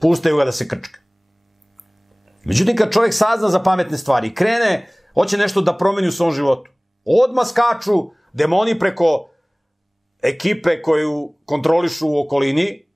Pustaju ga da se krčka. Međutim, kad čovjek sazna za pametne stvari, krene, hoće nešto da promeni u svom životu, odmah skaču demoni preko ekipe koju kontrolišu u okolini,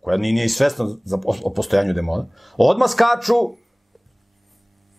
koja nije, nije svesna za, o postojanju demona, odmah skaču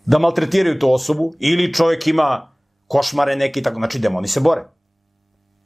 da maltretiraju tu osobu, ili čovjek ima košmare neki, tako, znači demoni se bore.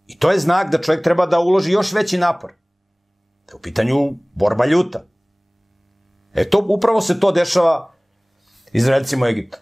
I to je znak da čovjek treba da uloži još veći napor. Da je u pitanju borba ljuta. E to, upravo se to dešava Izraelcima u Egiptu.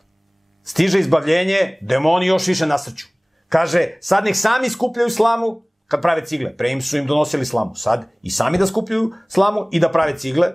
Stiže izbavljenje, demoni još više nasrću. Kaže, sad nek sami skupljaju slamu kad prave cigle. Pre im su im donosili slamu. Sad i sami da skupljaju slamu i da prave cigle.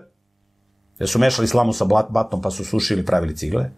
Jer su mešali slamu sa blat, batom pa su sušili pravili cigle.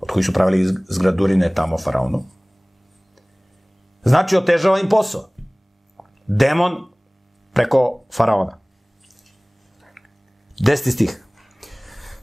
Od kojih su pravili zgradurine tamo faraonu. Znači, otežava im posao. Demon preko faraona. Deseti stih.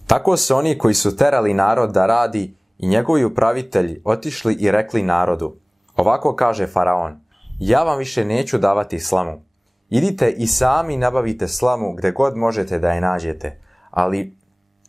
Tako su oni koji su terali narod da radi i njegovi upravitelji otišli i rekli narodu, ovako kaže faraon, ja vam više neću davati slamu. Idite i sami nabavite slamu gde god možete da je nađete, ali,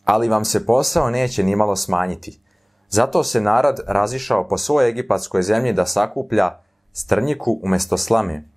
ali vam se posao neće nimalo smanjiti. Zato se narod razišao po svojoj egipatskoj zemlji da sakuplja strnjiku umesto slame.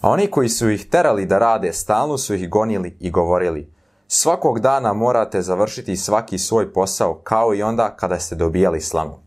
A oni koji su ih terali da rade, stalno su ih gonili i govorili, svakog dana morate završiti svaki svoj posao kao i onda kada ste dobijali slamu.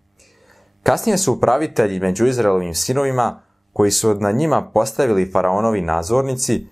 Kasnije su upravitelji među Izraelovim sinovima, koji su na njima postavili faraonovi nadzornici,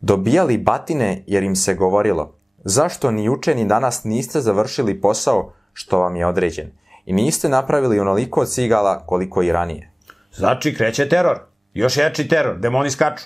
dobijali batine jer im se govorilo, zašto ni juče ni danas niste završili posao što vam je određen i niste napravili onoliko cigala koliko i ranije. Znači, kreće teror. Još jači teror. Demoni skaču.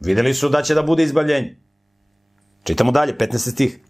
Videli su da će da bude izbavljenje. Čitamo dalje, 15. stih.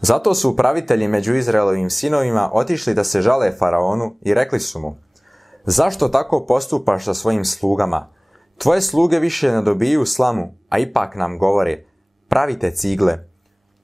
Zato su upravitelji među Izraelovim sinovima otišli da se žale faraonu i rekli su mu, zašto tako postupaš sa svojim slugama? Tvoje sluge više ne dobiju slamu, a ipak nam govore, pravite cigle.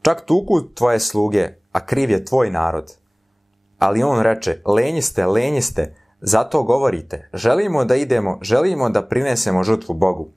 Čak tuku tvoje sluge, a kriv je tvoj narod. Ali on reče, lenji ste, lenji ste, zato govorite, želimo da idemo, želimo da prinesemo žrtvu Bogu.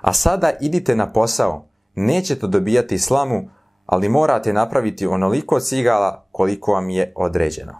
A sada idite na posao, nećete dobijati slamu, ali morate napraviti onoliko cigala koliko vam je određeno.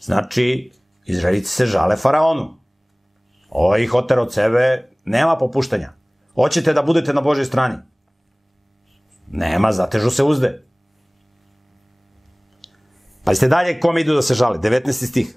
Znači, Izraelici se žale faraonu. Ovo ih otera od sebe, nema popuštanja. Hoćete da budete na Božoj strani? Nema, zatežu se uzde. Pazite dalje kome idu da se žale. 19. stih.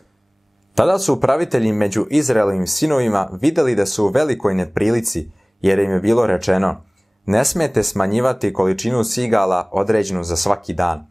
Tada su upravitelji među Izraelovim sinovima videli da su u velikoj neprilici, jer im je bilo rečeno, ne smete smanjivati količinu sigala određenu za svaki dan.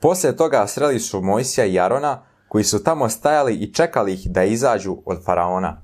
Poslije toga sreli su Mojsija i Arona, koji su tamo stajali i čekali ih da izađu od faraona.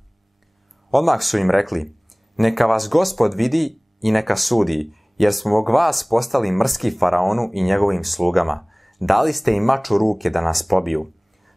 Odmah su im rekli, neka vas gospod vidi i neka sudi, jer smo zbog vas postali mrski faraonu i njegovim slugama. Dali ste im mač u ruke da nas pobiju.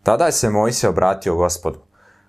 Tada je se Mojsije obratio gospodu.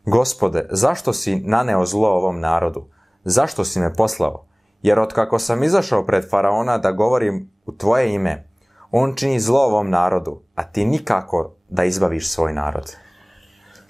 Gospode, zašto si naneo zlo ovom narodu? Zašto si me poslao? Jer otkako sam izašao pred faraona da govorim u tvoje ime, on čini zlo ovom narodu, a ti nikako da izbaviš svoj narod.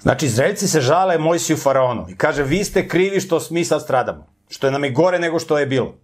Znači, Izraelci se žale Mojsiju faraonu i kaže, vi ste krivi što mi sad stradamo. Što je nam i gore nego što je bilo.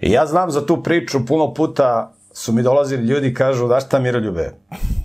I ja znam za tu priču, puno puta su mi dolazili ljudi i kažu, da šta Miroljube,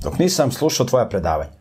dok nisam slušao tvoja predavanja.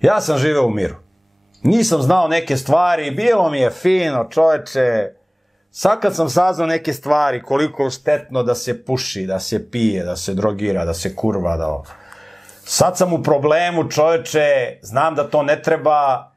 Ja sam živeo u miru. Nisam znao neke stvari, bilo mi je fino, čoveče. Sad kad sam saznao neke stvari, koliko je štetno da se puši, da se pije, da se drogira, da se kurva, da... Sad sam u problemu, čoveče, znam da to ne treba,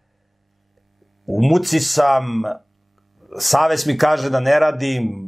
u muci sam, savest mi kaže da ne radim,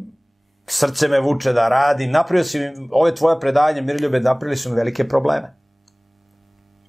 srce me vuče da radim, napravio si mi, ove tvoje predanje, Mirljube, napravili su mi velike probleme.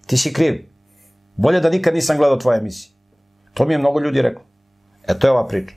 Ti si kriv. Bolje da nikad nisam gledao tvoje emisije. To mi je mnogo ljudi reklo. E, to je ova priča.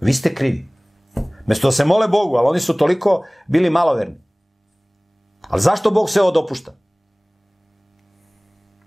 Vi ste krivi. Mesto da se mole Bogu, ali oni su toliko bili maloverni. Ali zašto Bog sve ovo dopušta?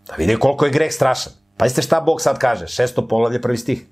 Da vide koliko je greh strašan. Pazite šta Bog sad kaže, šesto poglavlje, prvi stih.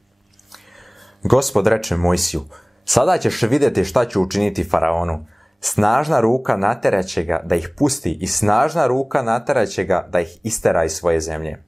Gospod reče Mojsiju, sada ćeš vidjeti šta ću učiniti faraonu. Snažna ruka nateraće ga da ih pusti i snažna ruka nateraće ga da ih istera iz svoje zemlje.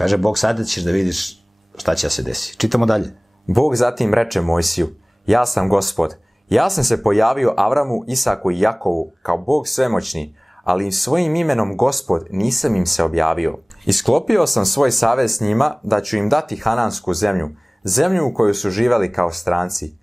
Kaže Bog, sada ćeš da vidiš šta će da se desi. Čitamo dalje. Bog zatim reče Mojsiju, ja sam gospod, ja sam se pojavio Avramu, Isaku i Jakovu kao Bog svemoćni, ali svojim imenom gospod nisam im se objavio. Isklopio sam svoj savez s njima da ću im dati Hanansku zemlju, zemlju u kojoj su živeli kao stranci.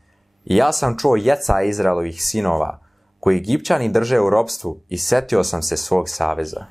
I ja sam čuo jeca Izraelovih sinova, koji Egipćani drže u robstvu i setio sam se svog saveza.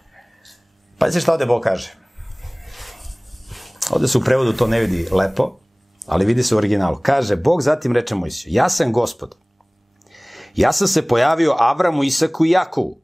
Pazite šta ovde Bog kaže. Ovde se u prevodu to ne vidi lepo, ali vidi se u originalu. Kaže, Bog zatim reče Mojsiju, ja sam gospod. Ja sam se pojavio Avramu, Isaku i Jakovu,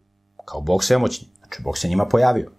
kao Bog svemoćni. Znači, Bog se njima pojavio.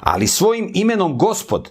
Ali svojim imenom gospod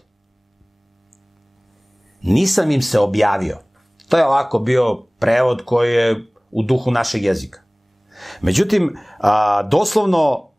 nisam im se objavio. To je ovako bio prevod koji je u duhu našeg jezika. Međutim, a, doslovno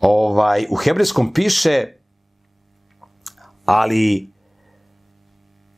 ovaj, u hebrejskom piše ali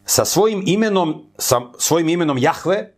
sa svojim imenom, sa svojim imenom Jahve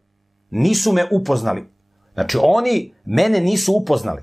nisu me upoznali. Znači, oni mene nisu upoznali.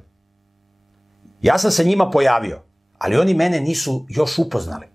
Ja sam se njima pojavio, ali oni mene nisu još upoznali.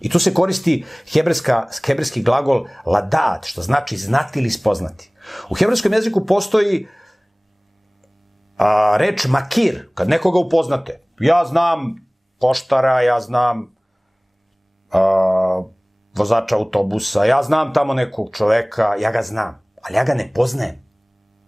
I tu se koristi hebrejska, hebrejski glagol ladat, što znači znati ili spoznati. U hebrejskom jeziku postoji a, reč makir, kad nekoga upoznate. Ja znam poštara, ja znam a, vozača autobusa, ja znam tamo nekog čoveka, ja ga znam, ali ja ga ne poznajem.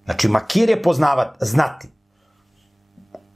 Znači, makir je poznavat, znati.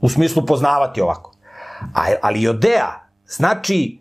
U smislu poznavati ovako. A, ali odea znači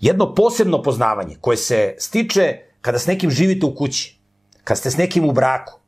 jedno posebno poznavanje koje se stiče kada s nekim živite u kući, kad ste s nekim u braku,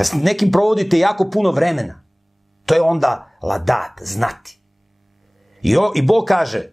kad s nekim provodite jako puno vremena. To je onda ladat, znati. I, o, i Bog kaže,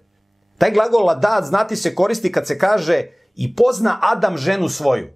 taj glagol ladat, znati se koristi kad se kaže i pozna Adam ženu svoju.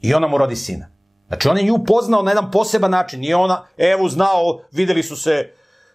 I ona mu rodi sina. Znači, on je nju poznao na jedan poseban način. Nije ona, evo, znao, videli su se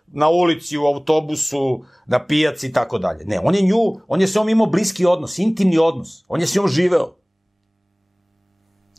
na ulici, u autobusu, na pijaci i tako dalje. Ne, on je nju, on je s njom imao bliski odnos, intimni odnos. On je s njom živeo.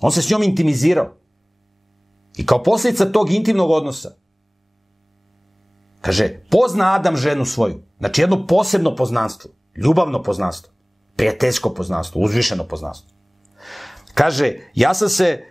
On se s njom intimizirao. I kao posljedica tog intimnog odnosa, kaže, pozna Adam ženu svoju. Znači, jedno posebno poznanstvo, ljubavno poznanstvo, prijateljsko poznanstvo, uzvišeno poznanstvo. Kaže, ja sam se,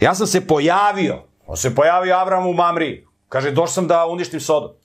ja sam se pojavio, on se pojavio Avramu u Mamri, kaže, došao sam da uništim Sodom.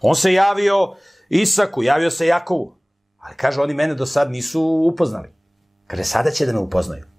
On se javio Isaku, javio se Jakovu. Ali kaže, oni mene do sad nisu upoznali. Kaže, sada će da me upoznaju.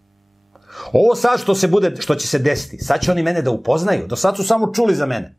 Ovo sad što se bude, što će se desiti, sad će oni mene da upoznaju. Do sad su samo čuli za mene.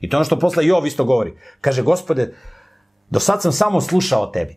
I to je ono što posle Jov isto govori. Kaže, gospode, do sad sam samo slušao o tebi,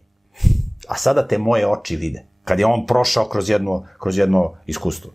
a sada te moje oči vide. Kad je on prošao kroz jedno, kroz jedno iskustvo.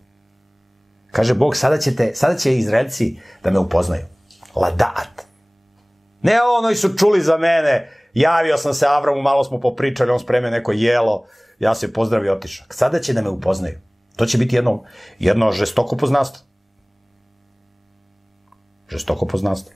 Kaže Bog, sada, ćete, sada će Izraelci da me upoznaju. Ladat. Ne ono su čuli za mene, javio sam se Avramu, malo smo popričali, on spremio neko jelo, ja se pozdravio otišao. Sada će da me upoznaju. To će biti jedno, jedno žestoko poznanstvo. Žestoko poznanstvo.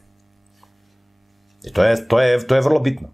I to je, to je, to je vrlo bitno.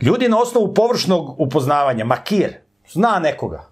Ljudi na osnovu površnog upoznavanja, makir, zna nekoga.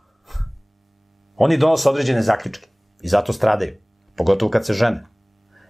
Oni donose određene zaključke i zato stradaju. Pogotovo kad se žene.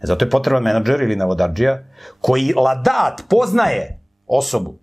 E zato je potreban menadžer ili navodađija koji ladat poznaje osobu.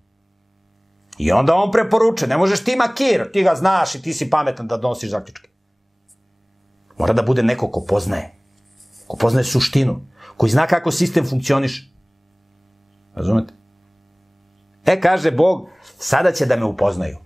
I onda on preporuče, ne možeš ti makir, ti ga znaš i ti si pametan da donosiš zaključke. Mora da bude neko ko poznaje. Ko poznaje suštinu. Koji zna kako sistem funkcioniše. Razumete? E, kaže Bog, sada će da me upoznaju.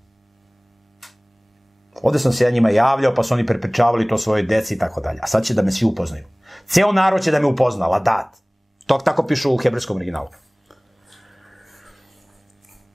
Ovde sam se ja njima javljao, pa su oni prepričavali to svoje deci i tako dalje. A sad će da me svi upoznaju. Ceo narod će da me upozna, ladat. To tako pišu u hebrejskom originalu.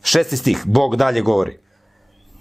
Šesti stih, Bog dalje govori.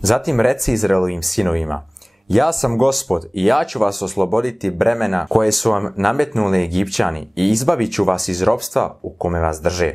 Zatim reci Izraelovim sinovima, ja sam gospod i ja ću vas osloboditi bremena koje su vam nametnuli Egipćani i izbavit ću vas iz robstva u kome vas drže.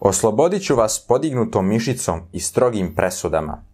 Oslobodit ću vas podignutom mišicom i strogim presudama.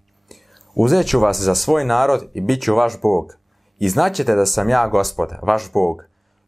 Uzet ću vas za svoj narod i bit ću vaš Bog. I znaćete da sam ja gospod, vaš Bog,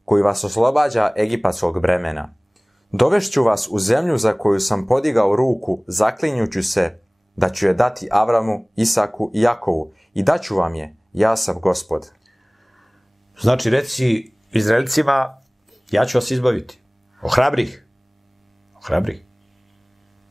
koji vas oslobađa egipatskog bremena. Dovešću vas u zemlju za koju sam podigao ruku, zaklinjuću se da ću je dati Avramu, Isaku i Jakovu i daću vam je, ja sam gospod. Znači, reci Izraelcima, ja ću vas izbaviti. Ohrabrih. Ohrabrih.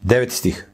Deveti stih.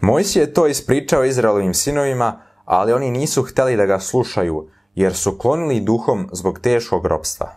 Mojsije je to ispričao Izraelovim sinovima, ali oni nisu hteli da ga slušaju, jer su klonili duhom zbog teškog ropstva.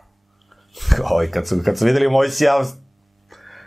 Oj, kad su, kad su videli Mojsija,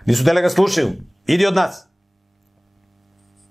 nisu da ga slušaju. Idi od nas.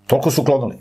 Toliko su klonili.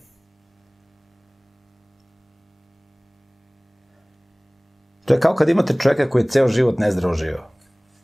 To je kao kad imate čovjeka koji je ceo život nezdravo živio.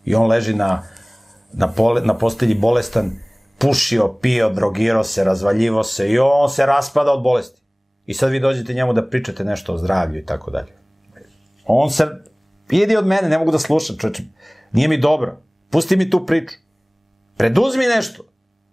I on leži na, na, pole, na postelji bolestan, pušio, pio, drogirao se, razvaljivo se i on se raspada od bolesti. I sad vi dođete njemu da pričate nešto o zdravlju i tako dalje. On se, idi od mene, ne mogu da slušam, čoveče, nije mi dobro. Pusti mi tu priču. Preduzmi nešto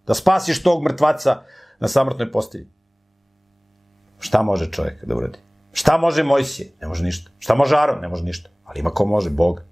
da spasiš tog mrtvaca na samrtnoj postelji. Šta može čovjek da uradi? Šta može Mojsije? Ne može ništa. Šta može Aron? Ne može ništa. Ali ima ko može? Bog.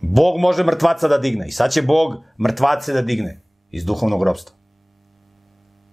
Bog može mrtvaca da digne. I sad će Bog mrtvace da digne iz duhovnog robstva.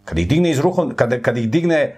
Kad ih digne iz ruhov, kad, kad ih digne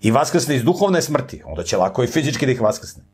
i vaskrsne iz duhovne smrti, onda će lako i fizički da ih vaskrsne.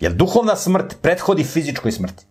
Jer duhovna smrt prethodi fizičkoj smrti.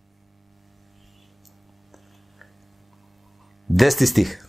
Desti stih.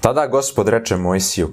Tada gospod reče Mojsiju,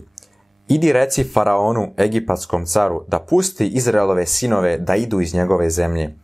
idi reci faraonu, egipatskom caru, da pusti Izraelove sinove da idu iz njegove zemlje.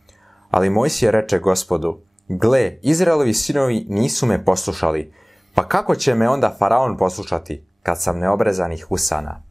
Ali Mojsije reče gospodu, gle, Izraelovi sinovi nisu me poslušali, pa kako će me onda faraon poslušati, kad sam neobrezanih usana?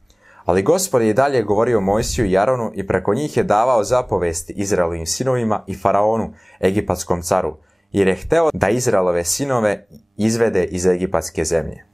Ali gospod je dalje govorio Mojsiju i Jaronu i preko njih je davao zapovesti Izraelovim sinovima i faraonu, egipatskom caru, jer je hteo da Izraelove sinove izvede iz egipatske zemlje.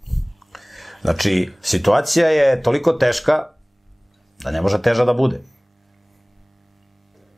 Znači, situacija je toliko teška da ne može teža da bude.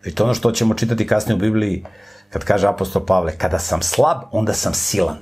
I to ono što ćemo čitati kasnije u Bibliji, kad kaže apostol Pavle, kada sam slab, onda sam silan.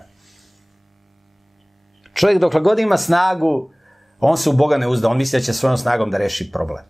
Čovjek dokle god ima snagu, on se u Boga ne uzda, on misli da će svojom snagom da reši problem.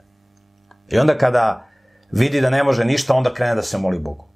I onda kada vidi da ne može ništa, onda krene da se moli Bogu.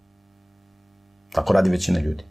Tako radi većina ljudi.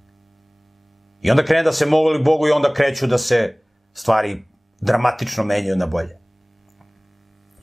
I onda krene da se moli Bogu i onda kreću da se stvari dramatično menjaju na bolje.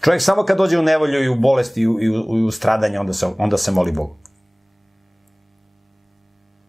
Čovjek samo kad dođe u nevolju i u bolesti i u, i u, i u stradanje, onda se, onda se moli Bogu.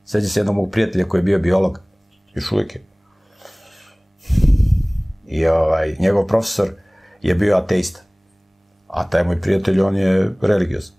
Sveđa se jednog mog prijatelja koji je bio biolog, još uvijek je. I ovaj, njegov profesor je bio ateista. A taj moj prijatelj, on je religiozan.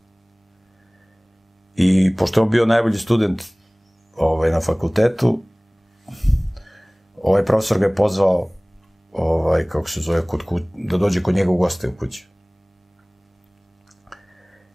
I pošto je on bio najbolji student ovaj, na fakultetu, ovaj profesor ga je pozvao, ovaj, kako se zove, kod ku, da dođe kod njega u goste u kući.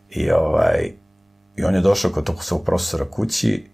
I ovaj, i on je došao kod tog svog profesora kući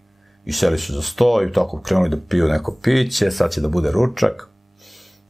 i seli su za sto i tako krenuli da piju neko piće, sad će da bude ručak.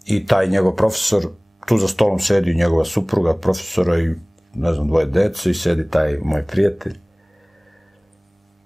I taj njegov profesor, tu za stolom sedi njegova supruga, profesora i ne znam, dvoje dece i sedi taj moj prijatelj.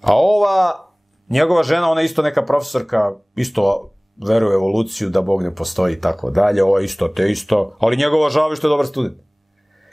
A ova, njegova žena, ona je isto neka profesorka, isto veruje u evoluciju, da Bog ne postoji i tako dalje, ovo je isto te isto, ali njegova žava što je dobar student.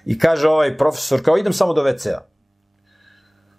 I kaže ovaj profesor, kao idem samo do WC-a.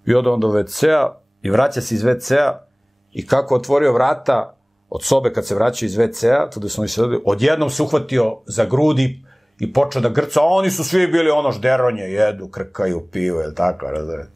I ode on do WC-a i vraća se iz WC-a i kako otvorio vrata od sobe kad se vraćaju iz WC-a, tu da su oni sedeli, odjednom se uhvatio za grudi i počeo da grca, a oni su svi bili ono žderonje, jedu, krkaju, piju, je tako, razumete?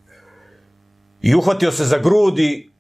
I uhvatio se za grudi,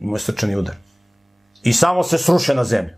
imao je srčani udar. I samo se sruše na zemlju.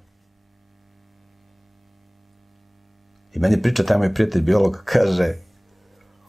I meni priča taj moj prijatelj biolog, kaže,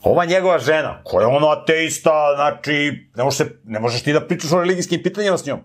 ova njegova žena, koja je ono ateista, znači, ne, može se, ne možeš ti da pričaš o religijskim pitanjima s njom.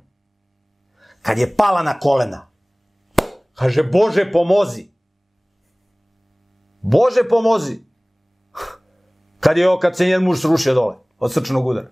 Kad je pala na kolena, kaže, Bože, pomozi. Bože, pomozi. Kad je kad se njen muž srušio dole, od srčanog udara.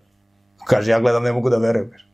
Kaže, ja gledam, ne mogu da verujem.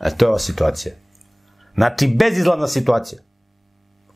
E, to je ova situacija. Znači, bezizladna situacija.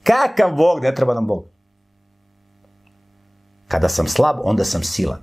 Kakav Bog, ne treba nam Bog. Kada sam slab, onda sam silan.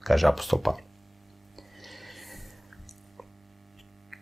Kaže apostol Pavle.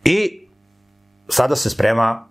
I sada se sprema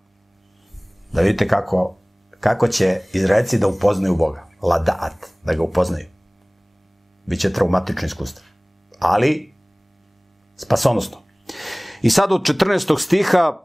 da vidite kako, kako će Izraelci da upoznaju Boga. Ladaat, da ga upoznaju. Biće traumatično iskustvo. Ali, spasonosno. I sad od 14. stiha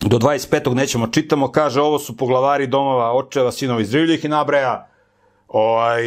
do 25. nećemo čitamo, kaže ovo su poglavari domova očeva, sinova Izraeljih i nabraja ovaj,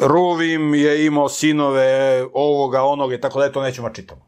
Ruvim je imao sinove ovoga, onoga i tako da to nećemo čitamo.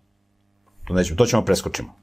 To nećemo, to ćemo preskočimo.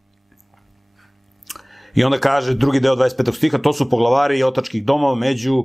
I onda kaže drugi deo 25. stiha, to su poglavari otačkih domova među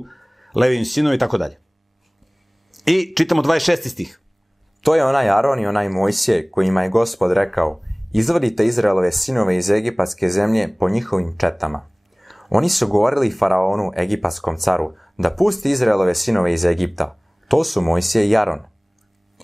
Levijim sinovi i tako dalje. I čitamo 26. stih. To je onaj Aron i onaj Mojsije kojima je gospod rekao, izvodite Izraelove sinove iz egipatske zemlje po njihovim četama. Oni su govorili faraonu, egipatskom caru, da pusti Izraelove sinove iz Egipta. To su Mojsije i Aron.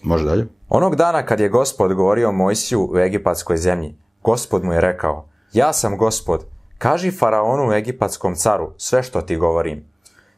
Može dalje? Onog dana kad je gospod govorio Mojsiju u egipatskoj zemlji, gospod mu je rekao, ja sam gospod, kaži faraonu egipatskom caru sve što ti govorim.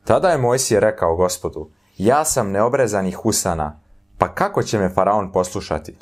Tada je Mojsije rekao gospodu, ja sam neobrezanih usana, pa kako će me faraon poslušati?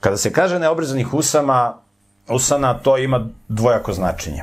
Kada se kaže neobrezanih usama, usana, to ima dvojako značenje.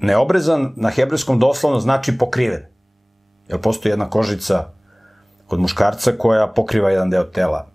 Neobrezan na hebrejskom doslovno znači pokriven. Jer postoji jedna kožica kod muškarca koja pokriva jedan deo tela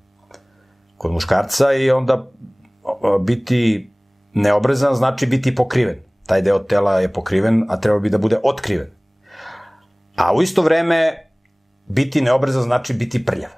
kod muškarca i onda biti neobrezan znači biti pokriven. Taj deo tela je pokriven, a treba bi da bude otkriven. A u isto vreme biti neobrezan znači biti prljav.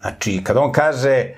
Znači, kada on kaže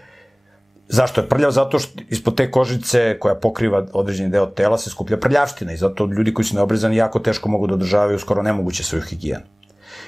zašto je prljav, zato što ispod te kožice koja pokriva određeni deo tela se skuplja prljavština i zato ljudi koji su neobrezani jako teško mogu da održavaju skoro nemoguće svoju higijenu.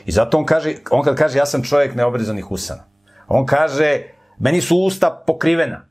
I zato on kaže, on kad kaže ja sam čovjek neobrezanih usana, on kaže meni su usta pokrivena.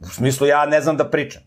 U smislu ja ne znam da pričam.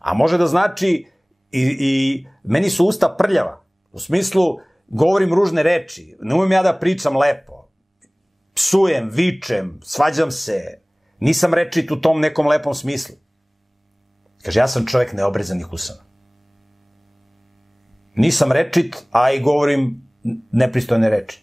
A može da znači i, i meni su usta prljava. U smislu govorim ružne reči, ne umem ja da pričam lepo, psujem, vičem, svađam se, nisam rečit u tom nekom lepom smislu. Kaže, ja sam čovjek neobrezanih usana. Nisam rečit, a i govorim nepristojne reči.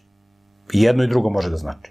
I jedno i drugo može da znači.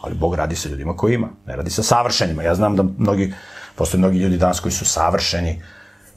Ali Bog radi sa ljudima koji ima, ne radi sa savršenima. Ja znam da mnogi, postoje mnogi ljudi danas koji su savršeni,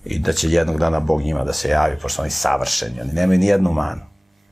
i da će jednog dana Bog njima da se javi, pošto oni savršeni, oni nemaju ni jednu manu.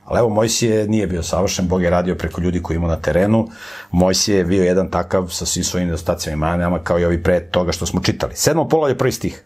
Ali evo, Mojsije nije bio savršen, Bog je radio preko ljudi koji ima na terenu, Mojsije je bio jedan takav sa svim svojim nedostacima i manama, kao i ovi pre toga što smo čitali. Sedmo je prvi stih.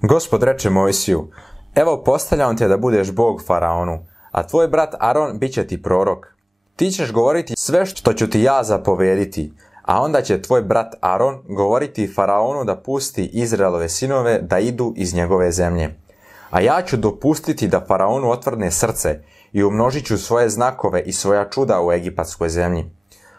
Gospod reče Mojsiju, evo postavljam te da budeš Bog faraonu, a tvoj brat Aron bit će ti prorok. Ti ćeš govoriti sve što ću ti ja zapovediti, a onda će tvoj brat Aron govoriti faraonu da pusti Izraelove sinove da idu iz njegove zemlje. A ja ću dopustiti da faraonu otvrne srce i umnožit ću svoje znakove i svoja čuda u egipatskoj zemlji.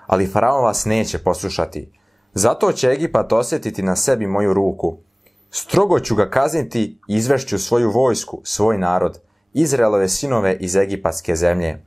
Ali faraon vas neće poslušati. Zato će Egipat osjetiti na sebi moju ruku. Strogo ću ga kazniti i izvešću svoju vojsku, svoj narod, Izraelove sinove iz egipatske zemlje.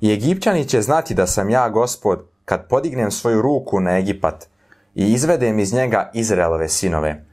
I Egipćani će znati da sam ja gospod kad podignem svoju ruku na Egipat i izvedem iz njega Izraelove sinove.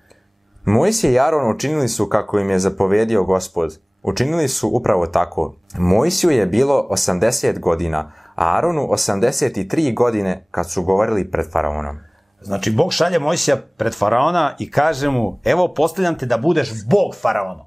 Mojsije i Aron učinili su kako im je zapovedio gospod. Učinili su upravo tako. Mojsiju je bilo 80 godina, a Aronu 83 godine kad su govorili pred faraonom. Znači, Bog šalje Mojsija pred faraona i kaže mu, evo, postavljam te da budeš Bog faraona.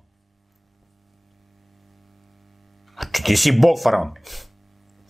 Znači, ti si Bog faraon.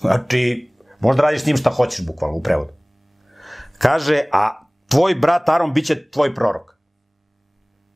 Znači, možda radiš s njim šta hoćeš, bukvalno, u prevodu. Kaže, a tvoj brat Aron bit će tvoj prorok.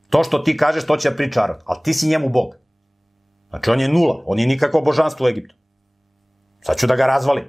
To što ti kažeš, to će da priča Aron. Ali ti si njemu Bog. Znači, on je nula. On je nikakvo božanstvo u Egiptu. Sad ću da ga razvalim.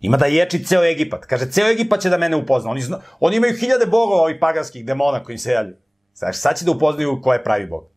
Ima da ječi ceo Egipat. Kaže, ceo Egipat će da mene upozna. Oni, zna, oni imaju hiljade bogova, ovih paganskih demona koji im se javljaju. Znači, sad će da upoznaju ko je pravi bog.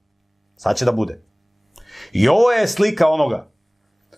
Sad će da bude. I ovo je slika onoga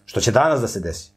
što će danas da se desi.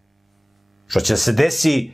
Što će se desi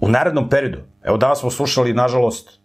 u narednom periodu. Evo danas smo slušali, nažalost,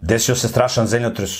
desio se strašan zemljotres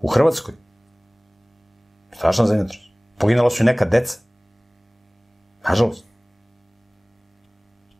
u Hrvatskoj. Strašan zemljotres. Poginala su i neka deca. Nažalost.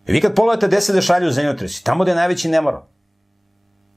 I vi kad pogledate gde se dešavljaju zemljotresi, tamo gde je najveći nemoral.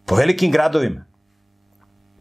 Po velikim gradovima.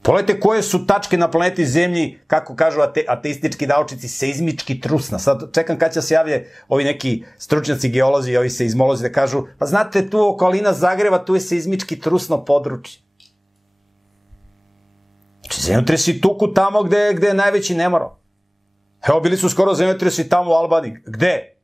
Pogledajte koje su tačke na planeti Zemlji, kako kažu ate, ateistički naučnici, seizmički trusna. Sad čekam kad će se javlje ovi neki stručnjaci, geolozi, ovi seizmolozi da kažu, pa znate, tu okolina Zagreba, tu je seizmički trusno područje. Znači, zemljotresi tuku tamo gde, gde je najveći nemoral. Evo, bili su skoro zemljotresi tamo u Albaniji. Gde?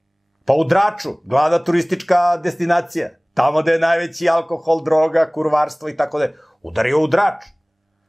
Pa u Draču, glada turistička destinacija. Tamo gde je najveći alkohol, droga, kurvarstvo i tako da. Udario u Drač.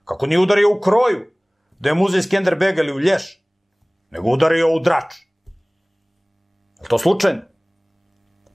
Kako nije udario u Kroju, da je muzej Skenderbega ili u Lješ, nego udario u Drač. Je to slučajno?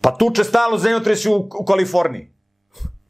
Pa tuče stalno zemljotresi u, u Kaliforniji.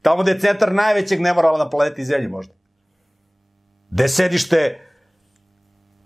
Tamo gde je centar najvećeg nemorala na planeti Zemlji možda. Gde sedište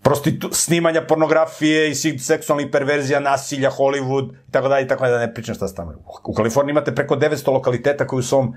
prostitu, snimanja pornografije i svih seksualnih perverzija, nasilja, Hollywood i tako dalje i tako dalje, da ne pričam šta se tamo. U Kaliforniji imate preko 900 lokaliteta koji u svom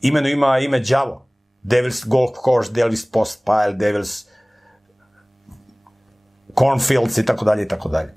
imenu ima ime Đavo. Devil's Golf Course, Devil's Post Pile, Devil's Cornfields i tako dalje i tako dalje.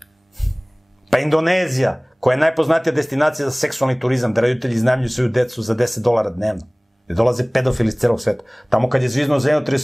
Pa Indonezija, koja je najpoznatija destinacija za seksualni turizam, da roditelji iznajmljuju svoju decu za 10 dolara dnevno. Gde dolaze pedofili iz celog sveta. Tamo kad je zvizno zemljotres,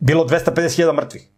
bilo 250.000 mrtvih.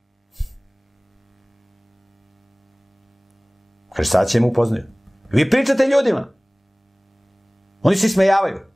Kaže, sad će mu upoznaju. Vi pričate ljudima. Oni se smejavaju.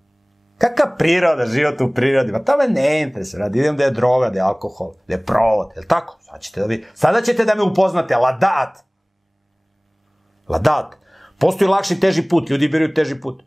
Kakva priroda, život u prirodi? Ma to me ne interesuje. Radi, idem da je droga, da je alkohol, da je provod. Je tako? Sad ćete da vi... Sada ćete da me upoznate. Ladat. Ladat. Postoji lakši teži put. Ljudi biraju teži put.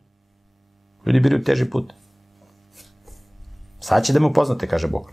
Ljudi biraju teži put. Sad će da me upoznate, kaže Bog.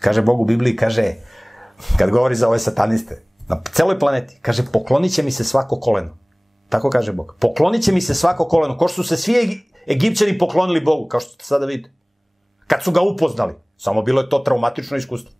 Kaže Bog u Bibliji, kaže, kad govori za ove sataniste, na celoj planeti, kaže, poklonit će mi se svako koleno. Tako kaže Bog. Poklonit će mi se svako koleno, ko što su se svi Egipćani poklonili Bogu, kao što sada vidite. Kad su ga upoznali. Samo bilo je to traumatično iskustvo.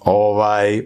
Ovaj,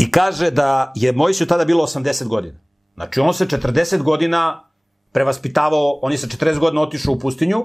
I kaže da je Mojsiju tada bilo 80 godina. Znači, on se 40 godina prevaspitavao, on je sa 40 godina otišao u pustinju,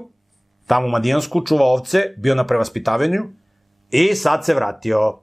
tamo u Madijansku, čuva ovce, bio na prevaspitavanju i sad se vratio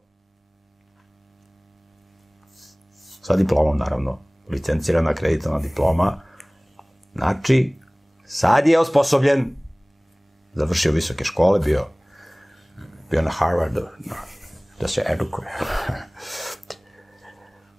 sa diplomom, naravno, licencirana, akreditovana diploma. Znači, sad je osposobljen, završio visoke škole, bio, bio na Harvardu, da se edukuje.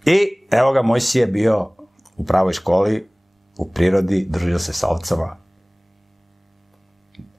I evo ga, Mojsije je bio u pravoj školi, u prirodi, družio se sa ovcama.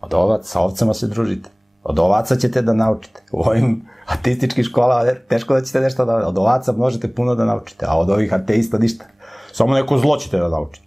Od ovac, sa ovcama se družite. Od ovaca ćete da naučite. U ovim ateističkim školama teško da ćete nešto da... Od ovaca možete puno da naučite, a od ovih ateista ništa. Samo neko zlo ćete da naučite.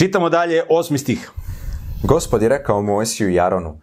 Čitamo dalje, osmi stih. Gospod je rekao Mojsiju i Aronu,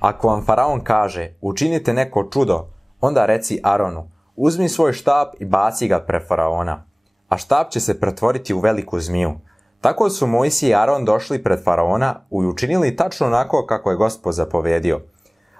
ako vam faraon kaže, učinite neko čudo, onda reci Aronu, uzmi svoj štap i baci ga pre faraona, a štap će se pretvoriti u veliku zmiju. Tako su Mojsi i Aron došli pred faraona i učinili tačno onako kako je gospod zapovedio.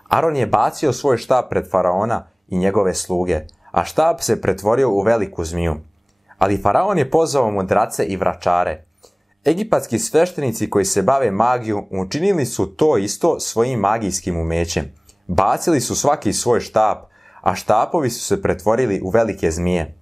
Aron je bacio svoj štab pred faraona i njegove sluge, a štab se pretvorio u veliku zmiju. Ali faraon je pozvao mudrace i vračare. Egipatski sveštenici koji se bave magijom učinili su to isto svojim magijskim umećem. Bacili su svaki svoj štap, a štapovi su se pretvorili u velike zmije.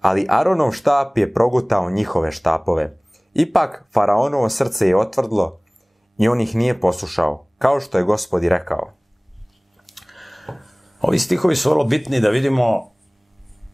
Ali Aronov štap je progutao njihove štapove. Ipak, faraonovo srce je otvrdlo i on ih nije poslušao, kao što je gospod i rekao. Ovi stihovi su vrlo bitni da vidimo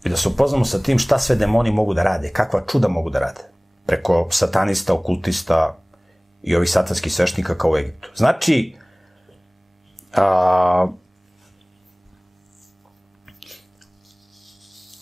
i da se upoznamo sa tim šta sve demoni mogu da rade, kakva čuda mogu da rade. Preko satanista, okultista i ovih satanskih svešnika kao u Egiptu. Znači, a,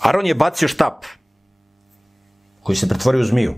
Aron je bacio štap koji se pretvorio u zmiju.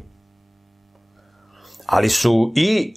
Ali su i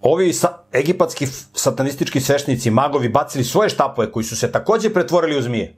ovi sa, egipatski satanistički svešnici, magovi, bacili svoje štapove koji su se takođe pretvorili u zmije.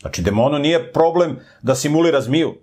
Znači, demonu nije problem da simulira zmiju.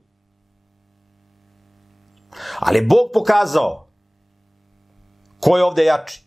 Ali Bog pokazao ko je ovde jači.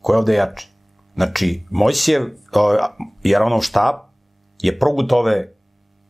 Ko je ovde jači? Znači, Mojsijev, jer onov štab je progut ove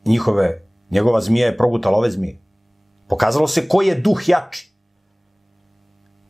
njihove, njegova zmija je progutala ove zmije. Pokazalo se ko je duh jači.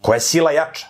Koja je sila jača.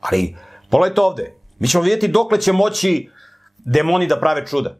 Ali, pogledajte ovde. Mi ćemo vidjeti dokle će moći demoni da prave čuda.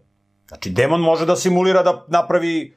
Znači, demon može da simulira da napravi...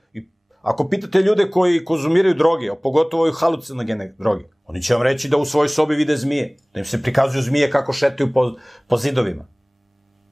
Ako pitate ljude koji konzumiraju droge, a pogotovo i halucinogene droge, oni će vam reći da u svojoj sobi vide zmije, da im se prikazuju zmije kako šetaju po, po zidovima.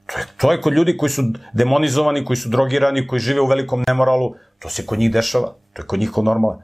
To je, to je kod ljudi koji su demonizovani, koji su drogirani, koji žive u velikom nemoralu, to se kod njih dešava, to je kod njih kod normalno.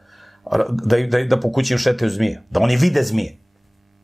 Da, da, da po kući im šetaju zmije, da oni vide zmije.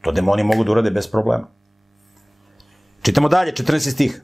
To demoni mogu da urade bez problema. Čitamo dalje, 14. stih.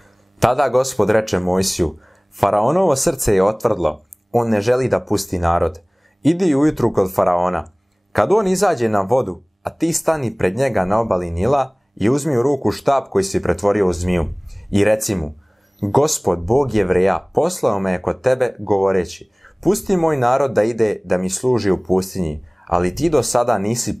Tada gospod reče Mojsiju, Faraonovo srce je otvrdlo, on ne želi da pusti narod. Idi ujutru kod Faraona. Kad on izađe na vodu, a ti stani pred njega na obali Nila i uzmi u ruku štab koji si pretvorio u zmiju i reci mu, Gospod, Bog jevreja, poslao me je kod tebe govoreći, pusti moj narod da ide da mi služi u pustinji, ali ti do sada nisi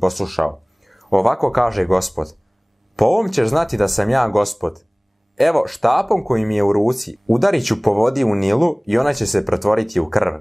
poslušao. Ovako kaže gospod, po ovom ćeš znati da sam ja gospod. Evo, štapom koji mi je u ruci, udarit ću po vodi u Nilu i ona će se pretvoriti u krv.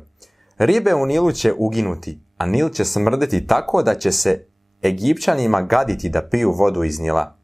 Ribe u Nilu će uginuti, a Nil će smrdeti tako da će se Egipćanima gaditi da piju vodu iz Nila.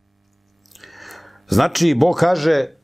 Znači, Bog kaže,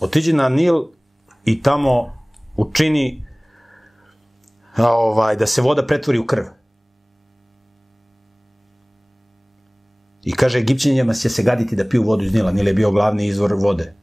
otiđi na Nil i tamo učini ovaj, da se voda pretvori u krv. I kaže, Egipćanima će se gaditi da piju vodu iz Nila. Nil je bio glavni izvor vode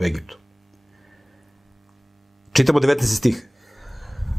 u Egiptu. Čitamo 19. stih.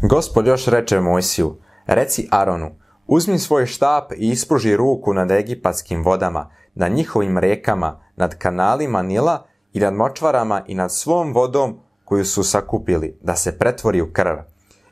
Gospod još reče Mojsiju, reci Aronu, uzmi svoj štap i ispruži ruku nad egipatskim vodama, nad njihovim rekama, nad kanalima Nila i nad močvarama i nad svom vodom koju su sakupili, da se pretvori u krv.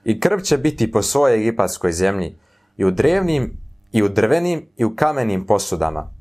I krv će biti po svojoj egipatskoj zemlji, i u drevnim, i u drvenim, i u kamenim posudama.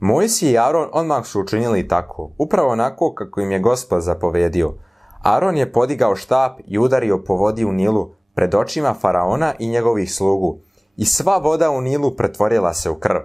Mojsi i Aron odmah su učinili tako, upravo onako kako im je gospod zapovedio. Aron je podigao štap i udario po vodi u Nilu pred očima faraona i njegovih slugu, i sva voda u Nilu pretvorila se u krv.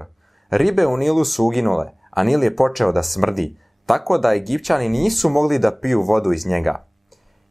Ribe u Nilu su uginule, a Nil je počeo da smrdi, tako da Egipćani nisu mogli da piju vodu iz njega.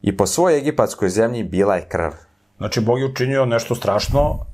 I po svojoj egipatskoj zemlji bila je krv. Znači, Bog je učinio nešto strašno.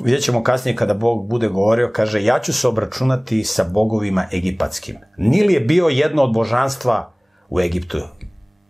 Vidjet ćemo kasnije kada Bog bude govorio, kaže, ja ću se obračunati sa bogovima egipatskim. Nil je bio jedno od božanstva u Egiptu.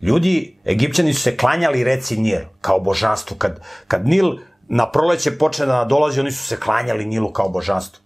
Ljudi, Egipćani su se klanjali reci Nil, kao božanstvu. Kad, kad Nil na proleće počne da dolazi, oni su se klanjali Nilu kao božanstvu.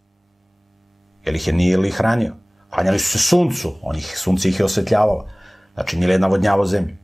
Jer ih je Nil i hranio. Klanjali su se suncu, on ih, sunce ih je osvetljavalo. Znači, Nil je navodnjavao zemlju.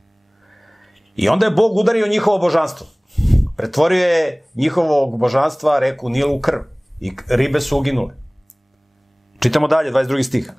I onda je Bog udario njihovo božanstvo. Pretvorio je njihovog božanstva reku Nil u krv. I ribe su uginule. Čitamo dalje, 22. stih.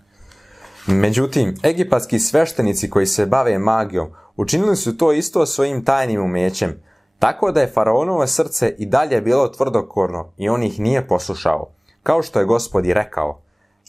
Međutim, egipatski sveštenici koji se bave magijom učinili su to isto svojim tajnim umećem, tako da je faraonovo srce i dalje bilo tvrdokorno i on ih nije poslušao, kao što je gospod i rekao.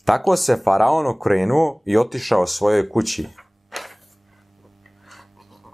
Tako se faraon okrenuo i otišao svojoj kući.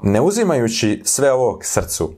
Ne uzimajući sve ovo k srcu,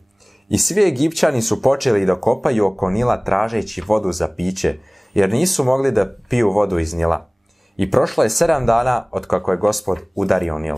i svi Egipćani su počeli da kopaju oko Nila tražeći vodu za piće, jer nisu mogli da piju vodu iz Nila. I prošlo je sedam dana od kako je gospod udario Nil.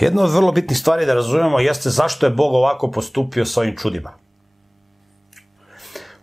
Jedna od vrlo bitnih stvari da razumemo jeste zašto je Bog ovako postupio s ovim čudima.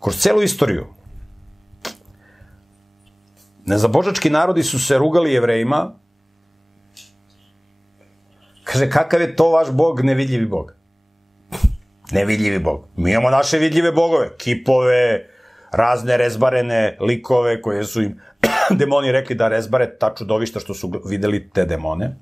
kroz celu istoriju, nezabožački narodi su se rugali jevrejima, kaže, kakav je to vaš bog, nevidljivi bog? Nevidljivi bog. Mi imamo naše vidljive bogove, kipove, razne rezbarene likove koje su im demoni rekli da rezbare ta čudovišta što su videli te demone.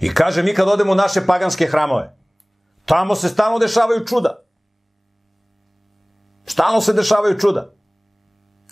I kaže, mi kad odemo u naše paganske hramove, tamo se stalno dešavaju čuda. Stalno se dešavaju čuda.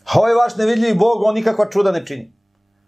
A ovaj vaš nevidljivi Bog, on nikakva čuda ne čini.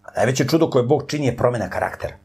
A najveće čudo koje Bog čini je promena karaktera.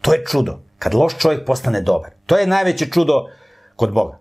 To je čudo. Kad loš čovjek postane dobar. To je najveće čudo kod Boga.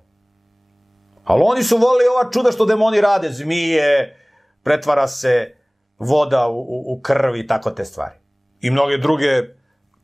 Ali oni su volili ova čuda što demoni rade. Zmije, pretvara se voda u, u, u krv i tako te stvari. I mnoge druge,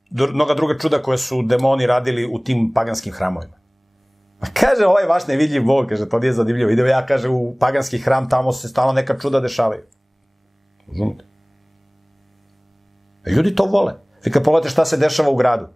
mnoga druga čuda koje su demoni radili u tim paganskim hramovima. Ma kaže, ovaj vaš nevidljiv bog, kaže, to nije zadivljivo. Ideo ja, kaže, u paganski hram, tamo se stalno neka čuda dešavaju. Razumite? E, ljudi to vole. Vi kad pogledate šta se dešava u gradu.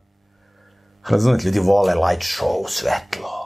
Razumete, ljudi vole light show, svetlo,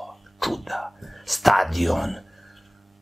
čuda, stadion,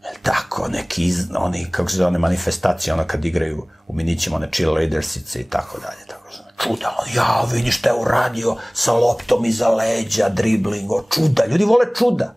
jel tako, neki, iz, oni, kako se zove, one manifestacije, ono kad igraju u minićima, one cheerleadersice i tako dalje, tako čuda, ja, vidi šta je uradio sa loptom iza leđa, driblingo, čuda, ljudi vole čuda.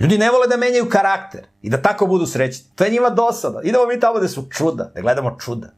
Ljudi ne vole da menjaju karakter i da tako budu srećni. To je njima dosada. Idemo mi tamo gde su čuda, da gledamo čuda.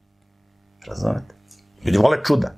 Razumete? Ljudi vole čuda,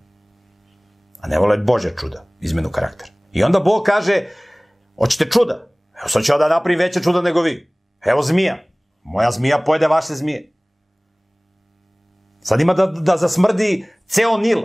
a ne vole Bože čuda, izmenu karaktera. I onda Bog kaže, hoćete čuda? Evo sad ću ja da napravim veće čuda nego vi. Evo zmija. Moja zmija pojede vaše zmije. Sad ima da, da zasmrdi ceo Nil.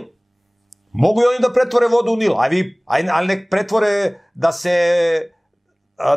Mogu i oni da pretvore vodu u Nil, a vi, aj, ali nek pretvore da se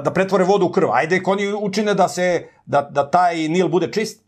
da pretvore vodu u krv. Ajde nek oni učine da se da, da taj Nil bude čist.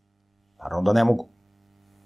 Naravno da ne mogu.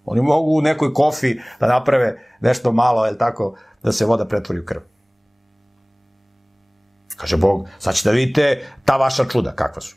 Oni mogu u nekoj kofi da naprave nešto malo, je tako, da se voda pretvori u krv. Kaže Bog, sad ćete da vidite ta vaša čuda, kakva su.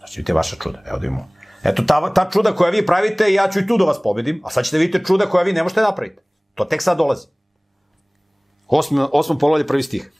Sad ćete vidite vaša čuda. Evo da imamo Eto, ta, ta čuda koja vi pravite, ja ću i tu da vas pobedim, a sad ćete vidite čuda koja vi ne možete napraviti. To tek sad dolazi. Osmo, osmo polovlje, prvi stih.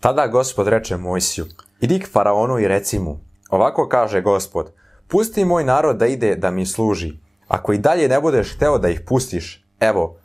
Tada gospod reče Mojsiju, idi k faraonu i reci mu, ovako kaže gospod, pusti moj narod da ide da mi služi. Ako i dalje ne budeš hteo da ih pustiš, evo,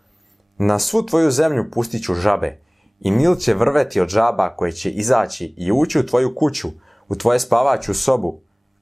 na svu tvoju zemlju pustit ću žabe, i Nil će vrveti od žaba koje će izaći i ući u tvoju kuću, u tvoje spavaću sobu,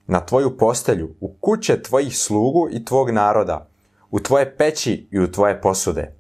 na tvoju postelju, u kuće tvojih slugu i tvog naroda, u tvoje peći i u tvoje posude.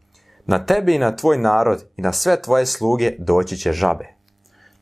Na tebi i na tvoj narod i na sve tvoje sluge doći će žabe.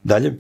Dalje.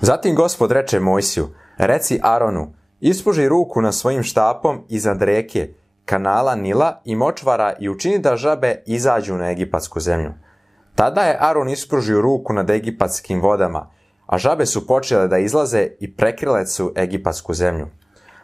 Zatim gospod reče Mojsiju, reci Aronu, ispuži ruku na svojim štapom iznad reke, kanala Nila i močvara i učini da žabe izađu na egipatsku zemlju. Tada je Aron ispružio ruku nad egipatskim vodama a žabe su počele da izlaze i prekrile su egipatsku zemlju.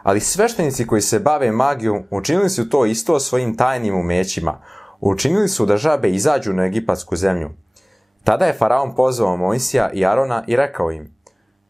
Ali sveštenici koji se bave magijom učinili su to isto svojim tajnim umećima. Učinili su da žabe izađu na egipatsku zemlju. Tada je faraon pozvao Mojsija i Arona i rekao im,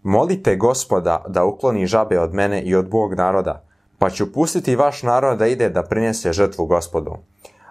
molite gospoda da ukloni žabe od mene i od Bog naroda, pa ću pustiti vaš narod da ide da prinese žrtvu gospodu.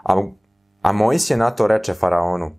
A, a Mojsije na to reče faraonu,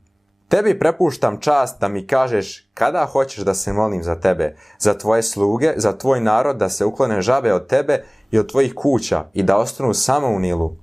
Tebi prepuštam čast da mi kažeš kada hoćeš da se molim za tebe, za tvoje sluge, za tvoj narod, da se uklone žabe od tebe i od tvojih kuća i da ostanu samo u Nilu.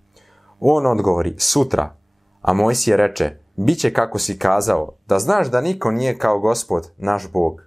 On odgovori, sutra. A Mojsije reče, bit će kako si kazao, da znaš da niko nije kao gospod, naš Bog.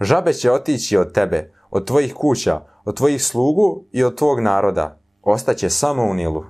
Žabe će otići od tebe, od tvojih kuća, od tvojih slugu i od tvog naroda. Ostaće samo u Nilu.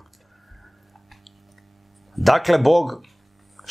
Dakle, Bog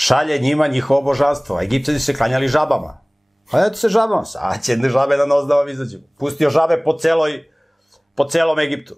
šalje njima njihovo božanstvo. Egipćani se klanjali žabama. A eto se žabama. Sad će žabe na nos da vam izađu. Pustio žabe po celoj, po celom Egiptu.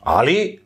Ali,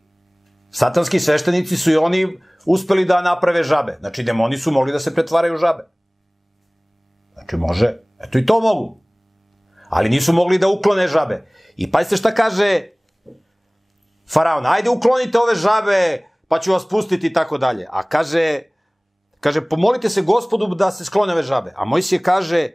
satanski sveštenici su i oni uspeli da naprave žabe. Znači, demoni su mogli da se pretvaraju u žabe. Znači, može, eto i to mogu. Ali nisu mogli da uklone žabe. I pazite šta kaže faraon, ajde uklonite ove žabe, pa ću vas pustiti i tako dalje. A kaže, kaže, pomolite se gospodu da se sklone ove žabe. A Mojsije kaže,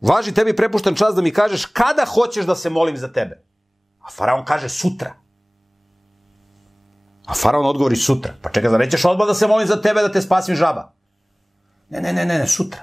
važi tebi prepuštan čas da mi kažeš kada hoćeš da se molim za tebe. A faraon kaže sutra. A faraon odgovori sutra. Pa čeka, da nećeš odmah da se molim za tebe da te spasim žaba. Ne, ne, ne, ne, ne, sutra.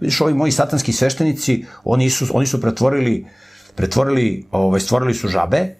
Vidiš, ovi moji satanski sveštenici, oni su, oni su pretvorili pretvorili, ovaj, stvorili su žabe,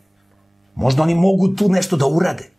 možda oni mogu tu nešto da urade.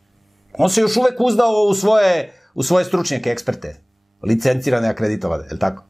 On se još uvek uzdao u svoje, u svoje stručnjake, eksperte, licencirane, akreditovane, je li tako?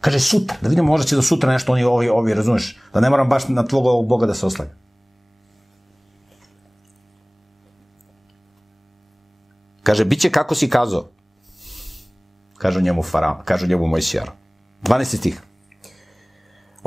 Kaže sutra, da vidimo možda će do sutra nešto oni ovi, ovi razumeš, da ne moram baš na tvog ovog Boga da se oslanjam. Kaže, bit će kako si kazao. Kažu njemu Faraon, kažu njemu Mojsijar. 12. stih.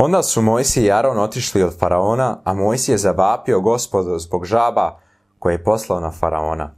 Onda su Mojsije i Aron otišli od faraona, a Mojsije zavapio gospodu zbog žaba koje je poslao na faraona.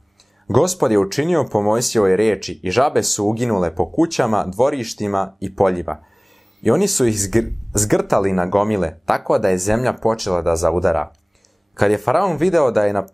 Gospod je učinio po Mojsijevoj riječi i žabe su uginule po kućama, dvorištima i poljima. I oni su ih zgr zgrtali na gomile, tako da je zemlja počela da zaudara. Kad je faraon video da je, na,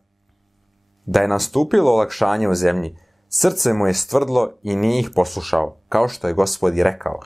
da je nastupilo olakšanje u zemlji, srce mu je stvrdlo i nije ih poslušao, kao što je gospod i rekao.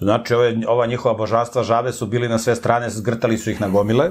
Znači, ove, ova njihova božanstva žabe su bili na sve strane, zgrtali su ih na gomile,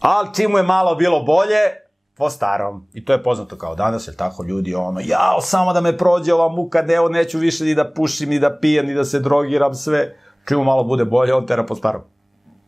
ali čim mu je malo bilo bolje, po starom. I to je poznato kao danas, jer tako ljudi, ono, jao, samo da me prođe ova muka, ne, evo, neću više ni da pušim, ni da pijem, ni da se drogiram, sve. Čim mu malo bude bolje, on tera po starom.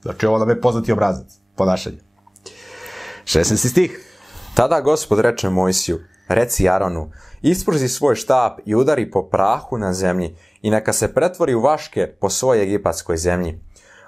Znači, ovo nam je poznati obrazac, ponašanje. 16. stih. Tada gospod reče Mojsiju, reci Aronu, isprzi svoj štap i udari po prahu na zemlji i neka se pretvori u vaške po svojoj egipatskoj zemlji.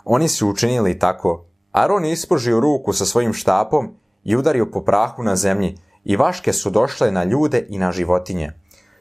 Oni su učinili tako. Aron je ispružio ruku sa svojim štapom i udario po prahu na zemlji i vaške su došle na ljude i na životinje.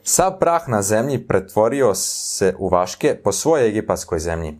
Sav prah na zemlji pretvorio se u vaške po svojoj egipatskoj zemlji.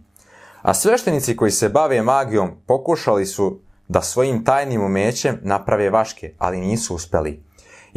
A sveštenici koji se bave magijom pokušali su da svojim tajnim umećem naprave vaške, ali nisu uspeli.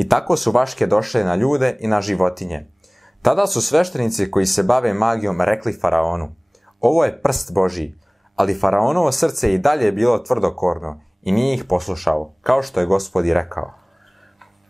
I tako su vaške došle na ljude i na životinje. Tada su sveštenici koji se bave magijom rekli faraonu, ovo je prst Božiji, ali faraonovo srce je i dalje bilo tvrdokorno i nije ih poslušao, kao što je gospod i rekao.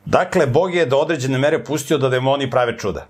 Dakle, Bog je do određene mere pustio da demoni prave čuda.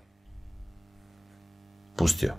Pustio.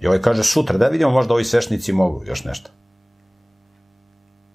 I ovaj kaže sutra, da vidimo možda ovi svešnici mogu još nešto.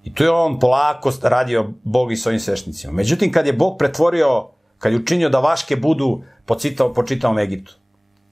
I tu je on polako radio Bog i s ovim svešnicima. Međutim, kad je Bog pretvorio, kad je učinio da vaške budu po, citao, po čitavom Egiptu,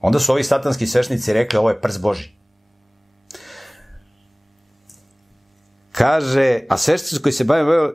onda su ovi satanski svešnici rekli ovo je prst Boži. Kaže, a svešnici koji se bave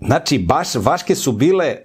Znači, baš, vaške su bile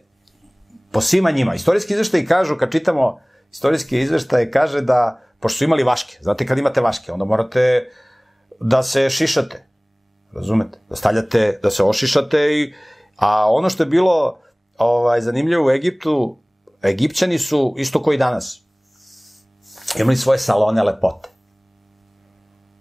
po svima njima. Istorijski izveštaj kažu, kad čitamo istorijski izveštaj, kaže da, pošto su imali vaške, znate kad imate vaške, onda morate da se šišate. Razumete? Da stavljate, da se ošišate i, a ono što je bilo ovaj, zanimljivo u Egiptu, Egipćani su isto koji danas. Imali svoje salone lepote.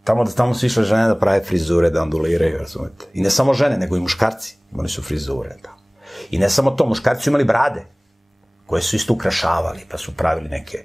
Tamo, da tamo su išle žene da prave frizure, da onduliraju, razumete. I ne samo žene, nego i muškarci. Imali su frizure, da. I ne samo to, muškarci su imali brade, koje su isto ukrašavali, pa su pravili neke,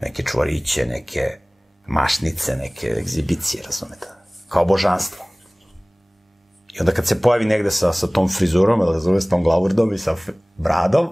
neke čvoriće, neke mašnice, neke egzibicije, razumete. Kao božanstvo. I onda kad se pojavi negde sa, sa tom frizurom, razumete, s tom glavurdom i sa bradom,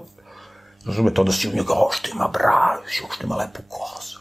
razumete, onda si u njega, o, što ima bradu, što ima lepu kosu.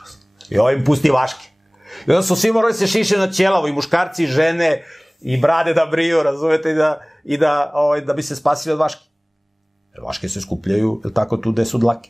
I ovaj im pusti vaške. I onda su svi morali se šiše na ćelavo, i muškarci, i žene, i brade da briju, razumete, i da, i da, ovaj, da bi se spasili od vaške. Jer vaške se skupljaju, je tako, tu gde su dlake.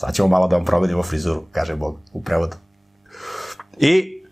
Sad ćemo malo da vam promenimo frizuru, kaže Bog u prevodu. I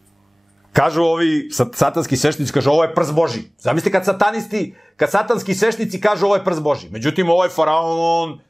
kažu ovi satanski svešnici, kažu ovo je prst Boži. Zamislite kad satanisti, kad satanski svešnici kažu ovo je prst Boži. Međutim, ovaj faraon, on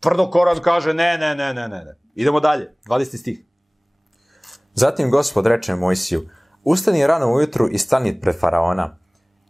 tvrdo koraz kaže ne, ne, ne, ne, ne. Idemo dalje, 20. stih. Zatim gospod reče Mojsiju, ustani rano ujutru i stani pred faraona.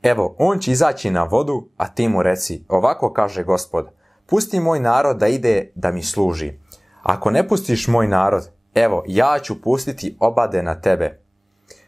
Evo, on će izaći na vodu, a ti mu reci, ovako kaže gospod, pusti moj narod da ide da mi služi. Ako ne pustiš moj narod, evo, ja ću pustiti obade na tebe,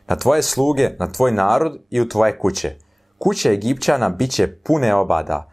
na tvoje sluge, na tvoj narod i u tvoje kuće. Kuće Egipćana bit će pune obada,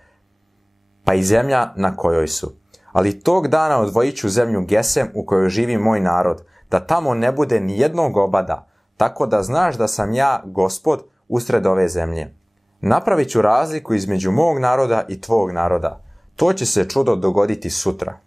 pa i zemlja na kojoj su. Ali tog dana odvojit ću zemlju Gesem u kojoj živi moj narod, da tamo ne bude ni jednog obada, tako da znaš da sam ja, gospod, usred ove zemlje. Napravit ću razliku između mog naroda i tvog naroda. To će se čudo dogoditi sutra.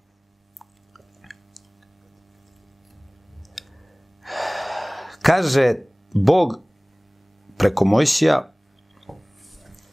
Kaže Bog preko Mojsija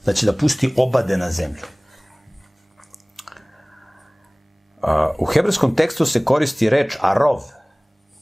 da će da pusti obade na zemlju. U hebrejskom tekstu se koristi reč arov,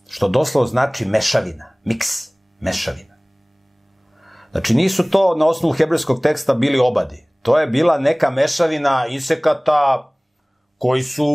što doslovno znači mešavina, miks. mešavina. Znači, nisu to na osnovu hebrejskog teksta bili obadi. To je bila neka mešavina insekata koji su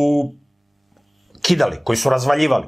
kidali, koji su razvaljivali.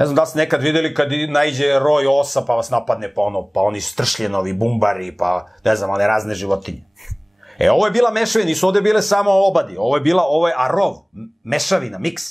Ne znam da ste nekad videli kad najđe roj osa pa vas napadne pa ono, pa oni stršljenovi, bumbari, pa ne znam, one razne životinje. E, ovo je bila mešavina, nisu ovde bile samo obadi, ovo je bila, ovo je arov, mešavina, miks.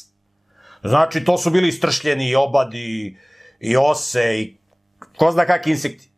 Znači, to su bili istršljeni i obadi, i ose, i ko zna kakvi insekti.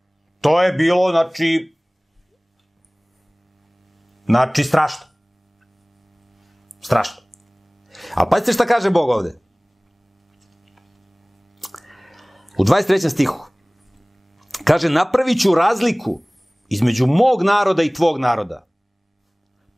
To je bilo, znači, znači, strašno. Strašno. A pazite šta kaže Bog ovde. U 23. stihu. Kaže, napravit ću razliku između mog naroda i tvog naroda.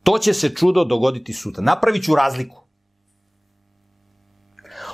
To će se čudo dogoditi sutra. Napravit ću razliku.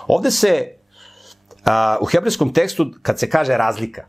Ovde se, a, u hebrejskom tekstu, kad se kaže razlika,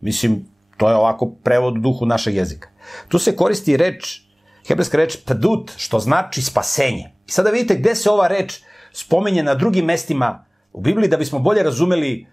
mislim, to je ovako prevod u duhu našeg jezika. Tu se koristi reč, hebrejska reč pdut, što znači spasenje. I sada vidite gde se ova reč spominje na drugim mestima u Bibliji da bismo bolje razumeli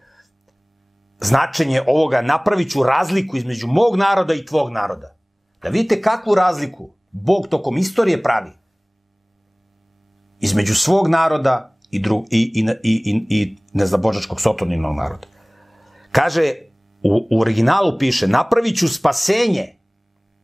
značenje ovoga, napravit ću razliku između mog naroda i tvog naroda. Da vidite kakvu razliku Bog tokom istorije pravi između svog naroda i, dru, i, i, i, i, i neznabožačkog sotoninog naroda. Kaže, u, u originalu piše, napravit ću spasenje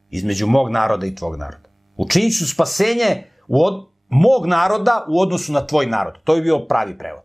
između mog naroda i tvog naroda. Učinit ću spasenje u od, mog naroda u odnosu na tvoj narod. To je bio pravi prevod.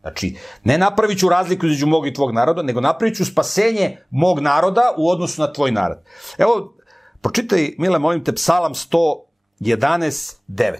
Znači, ne napravit ću razliku između mog i tvog naroda, nego napravit ću spasenje mog naroda u odnosu na tvoj narod. Evo, pročitaj, Mile, molim te, psalam 111, 9.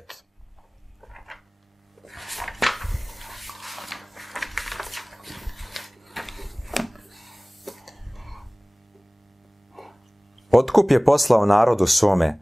Otkup je poslao narodu svome.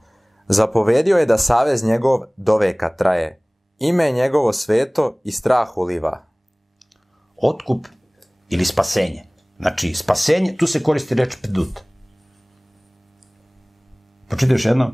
Zapovedio je da savez njegov do veka traje. Ime je njegovo sveto i strah uliva. Otkup ili spasenje. Znači, spasenje, tu se koristi reč pedut. Pročitaj još jedno.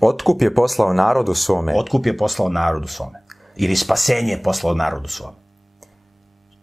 Otkup je poslao narodu svome. Otkup je poslao narodu svome. Ili spasenje je poslao narodu svome.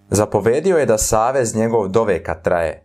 Zapovedio je da savez njegov do veka traje.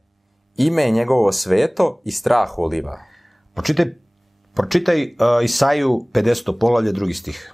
Ime je njegovo sveto i strah uliva. Pročitaj, pročitaj uh, Isaju 50. polavlje, drugi stih.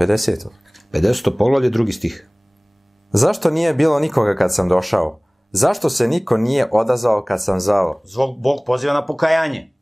Pedeseto. 50. poglavlje, drugi stih. Zašto nije bilo nikoga kad sam došao? Zašto se niko nije odazvao kad sam zao? Zvog Bog poziva na pokajanje.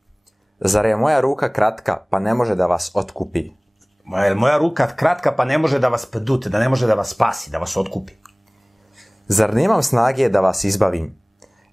Zar je moja ruka kratka, pa ne može da vas otkupi? Moja, moja ruka kratka pa ne može da vas pedute, da ne može da vas spasi, da vas otkupi. Zar nemam snage da vas izbavim?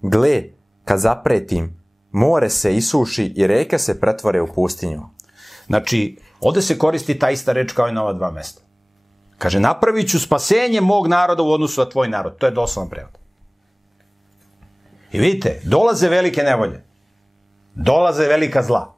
Gle, kad zapretim, more se isuši i reke se pretvore u pustinju. Znači, ovde se koristi ta ista reč kao i na ova dva mesta. Kaže, napravit ću spasenje mog naroda u odnosu na tvoj narod. To je doslovan prevod. I vidite, dolaze velike nevolje. Dolaze velika zla.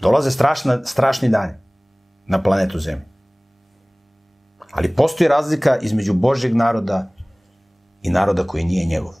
Dolaze strašna, strašni dani na planetu Zemlji. Ali postoji razlika između Božjeg naroda i naroda koji nije njegov.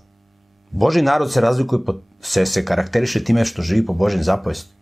Božji narod se razlikuje, po, se, se karakteriše time što živi po Božjem zapovesti.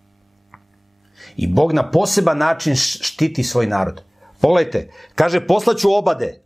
I Bog na poseban način štiti svoj narod. Pogledajte, kaže, poslaću obade,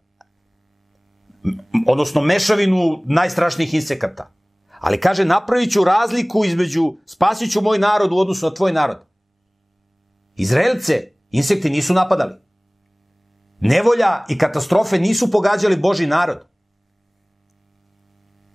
odnosno mešavinu najstrašnijih insekata. Ali kaže, napravit ću razliku između, spasit ću moj narod u odnosu na tvoj narod. Izraelce insekti nisu napadali. Nevolja i katastrofe nisu pogađali Boži narod.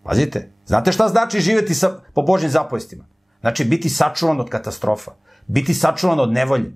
Pazite, znate šta znači živeti sa, po Božim zapovestima? Znači biti sačuvan od katastrofa, biti sačuvan od nevolje.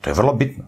To je vrlo bitno.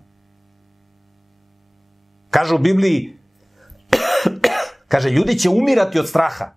Kaže u Bibliji, kaže, ljudi će umirati od straha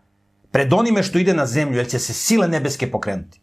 pred onime što ide na zemlju, jer će se sile nebeske pokrenuti.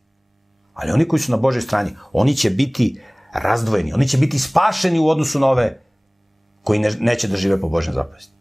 Ali oni koji su na Božoj strani, oni će biti razdvojeni, oni će biti spašeni u odnosu na ove koji ne, neće da žive po Božjem zapovesti.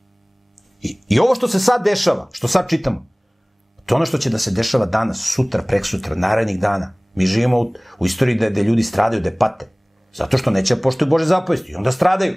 I, I ovo što se sad dešava, što sad čitamo, to je ono što će da se dešava danas, sutra, prek sutra, narednih dana. Mi živimo u, u istoriji gde, gde ljudi stradaju, gde pate. Zato što neće da poštuju Bože zapovesti. I onda stradaju.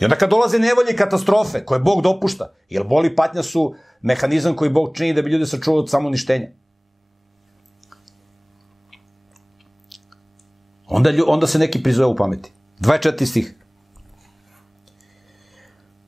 I onda kad dolaze nevolje i katastrofe, koje Bog dopušta, jer boli patnja su mehanizam koji Bog čini da bi ljude sačuvao od samouništenja. Onda, onda se neki prizove u pameti. 24 stih.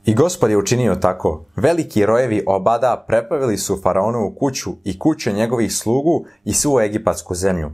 I gospod je učinio tako. Veliki rojevi obada prepavili su faraonovu kuću i kuće njegovih slugu i svu egipatsku zemlju.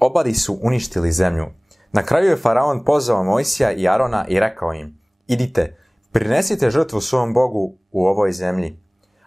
Obadi su uništili zemlju. Na kraju je faraon pozvao Mojsija i Arona i rekao im, idite, prinesite žrtvu svom Bogu u ovoj zemlji.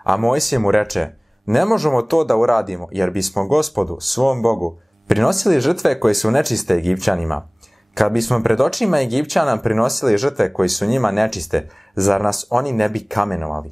A Mojsije mu reče, ne možemo to da uradimo, jer bismo gospodu, svom Bogu, prinosili žrtve koje su nečiste Egipćanima. Kad bismo pred očima Egipćana prinosili žrtve koji su njima nečiste, zar nas oni ne bi kamenovali?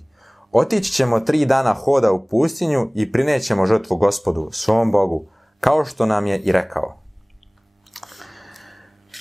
Otići ćemo tri dana hoda u pustinju i prinećemo žrtvu gospodu, svom Bogu, kao što nam je i rekao.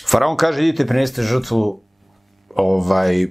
Faraon kaže, idite prinesite žrtvu ovaj,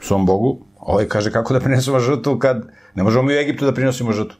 svom Bogu. Ovaj kaže, kako da prinesemo žrtvu kad ne možemo mi u Egiptu da prinosimo žrtvu.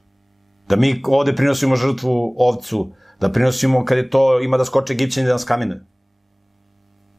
Da mi ovde prinosimo žrtvu ovcu, da prinosimo kad je to, ima da skoče Egipćani da nas kamenuju.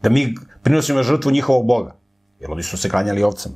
Da mi prinosimo žrtvu njihovog Boga. Jer oni su se klanjali ovcama.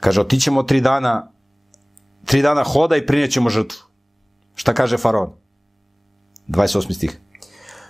Kaže, otićemo tri dana, tri dana hoda i prinećemo žrtvu. Šta kaže faraon? 28. stih.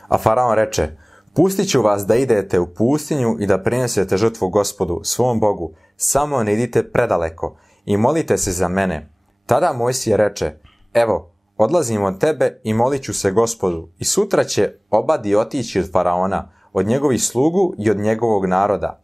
A faraon reče, pustit ću vas da idete u pustinju i da prinesete žrtvu gospodu, svom Bogu, samo ne idite predaleko i molite se za mene. Tada Mojsije reče, evo, odlazim od tebe i molit ću se gospodu i sutra će obadi otići od faraona, od njegovih slugu i od njegovog naroda.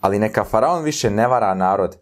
Ali neka faraon više ne vara narod,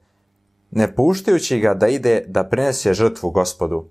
ne puštajući ga da ide da prinese žrtvu gospodu.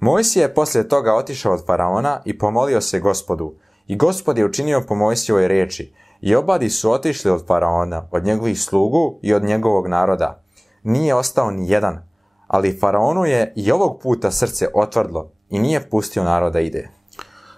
Mojsije je poslije toga otišao od faraona i pomolio se gospodu. I gospod je učinio po Mojsijevoj riječi. I obadi su otišli od faraona, od njegovih slugu i od njegovog naroda. Nije ostao ni jedan, ali faraonu je i ovog puta srce otvrdlo i nije pustio narod da ide.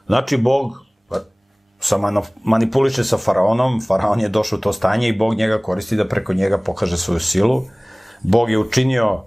Znači, Bog pa, sa manipuliše sa faraonom, faraon je došao u to stanje i Bog njega koristi da preko njega pokaže svoju silu. Bog je učinio,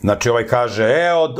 znači ovaj kaže, e, od,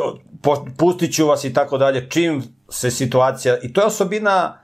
pustit ću vas i tako dalje, čim se situacija, i to je osobina,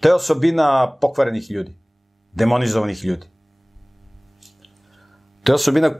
to je osobina pokvarenih ljudi, demonizovanih ljudi. To je osobina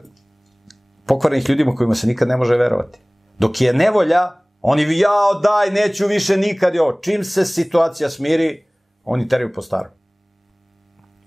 pokvarenih ljudima kojima se nikad ne može verovati. Dok je nevolja, oni jao daj, neću više nikad, jo. Čim se situacija smiri, oni teraju po starom.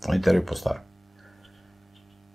Oni teraju po starom.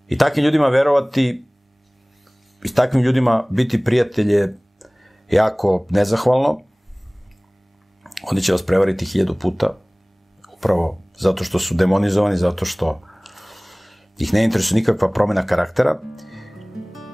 I takvim ljudima verovati, i takvim ljudima biti prijatelje jako nezahvalno. Oni će vas prevariti hiljadu puta, upravo zato što su demonizovani, zato što ih ne interesuje nikakva promena karaktera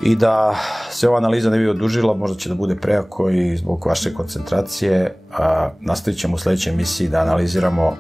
i da se ova analiza ne bi odužila, možda će da bude preako i zbog vaše koncentracije, a nastavit ćemo u sledećoj emisiji da analiziramo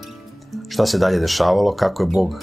šta se dalje dešavalo, kako je Bog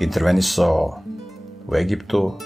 intervenisao u Egiptu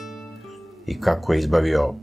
i kako je izbavio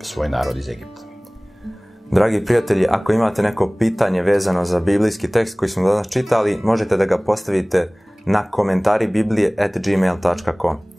svoj narod iz Egipta. Dragi prijatelji, ako imate neko pitanje vezano za biblijski tekst koji smo danas čitali, možete da ga postavite na komentari biblije at gmail.com.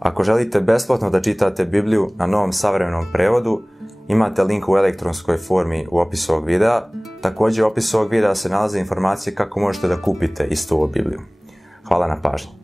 Ako želite besplatno da čitate Bibliju na novom savremenom prevodu, imate link u elektronskoj formi u opisu ovog videa. Također u opisu ovog videa se nalaze informacije kako možete da kupite istu ovu Bibliju. Hvala na pažnji.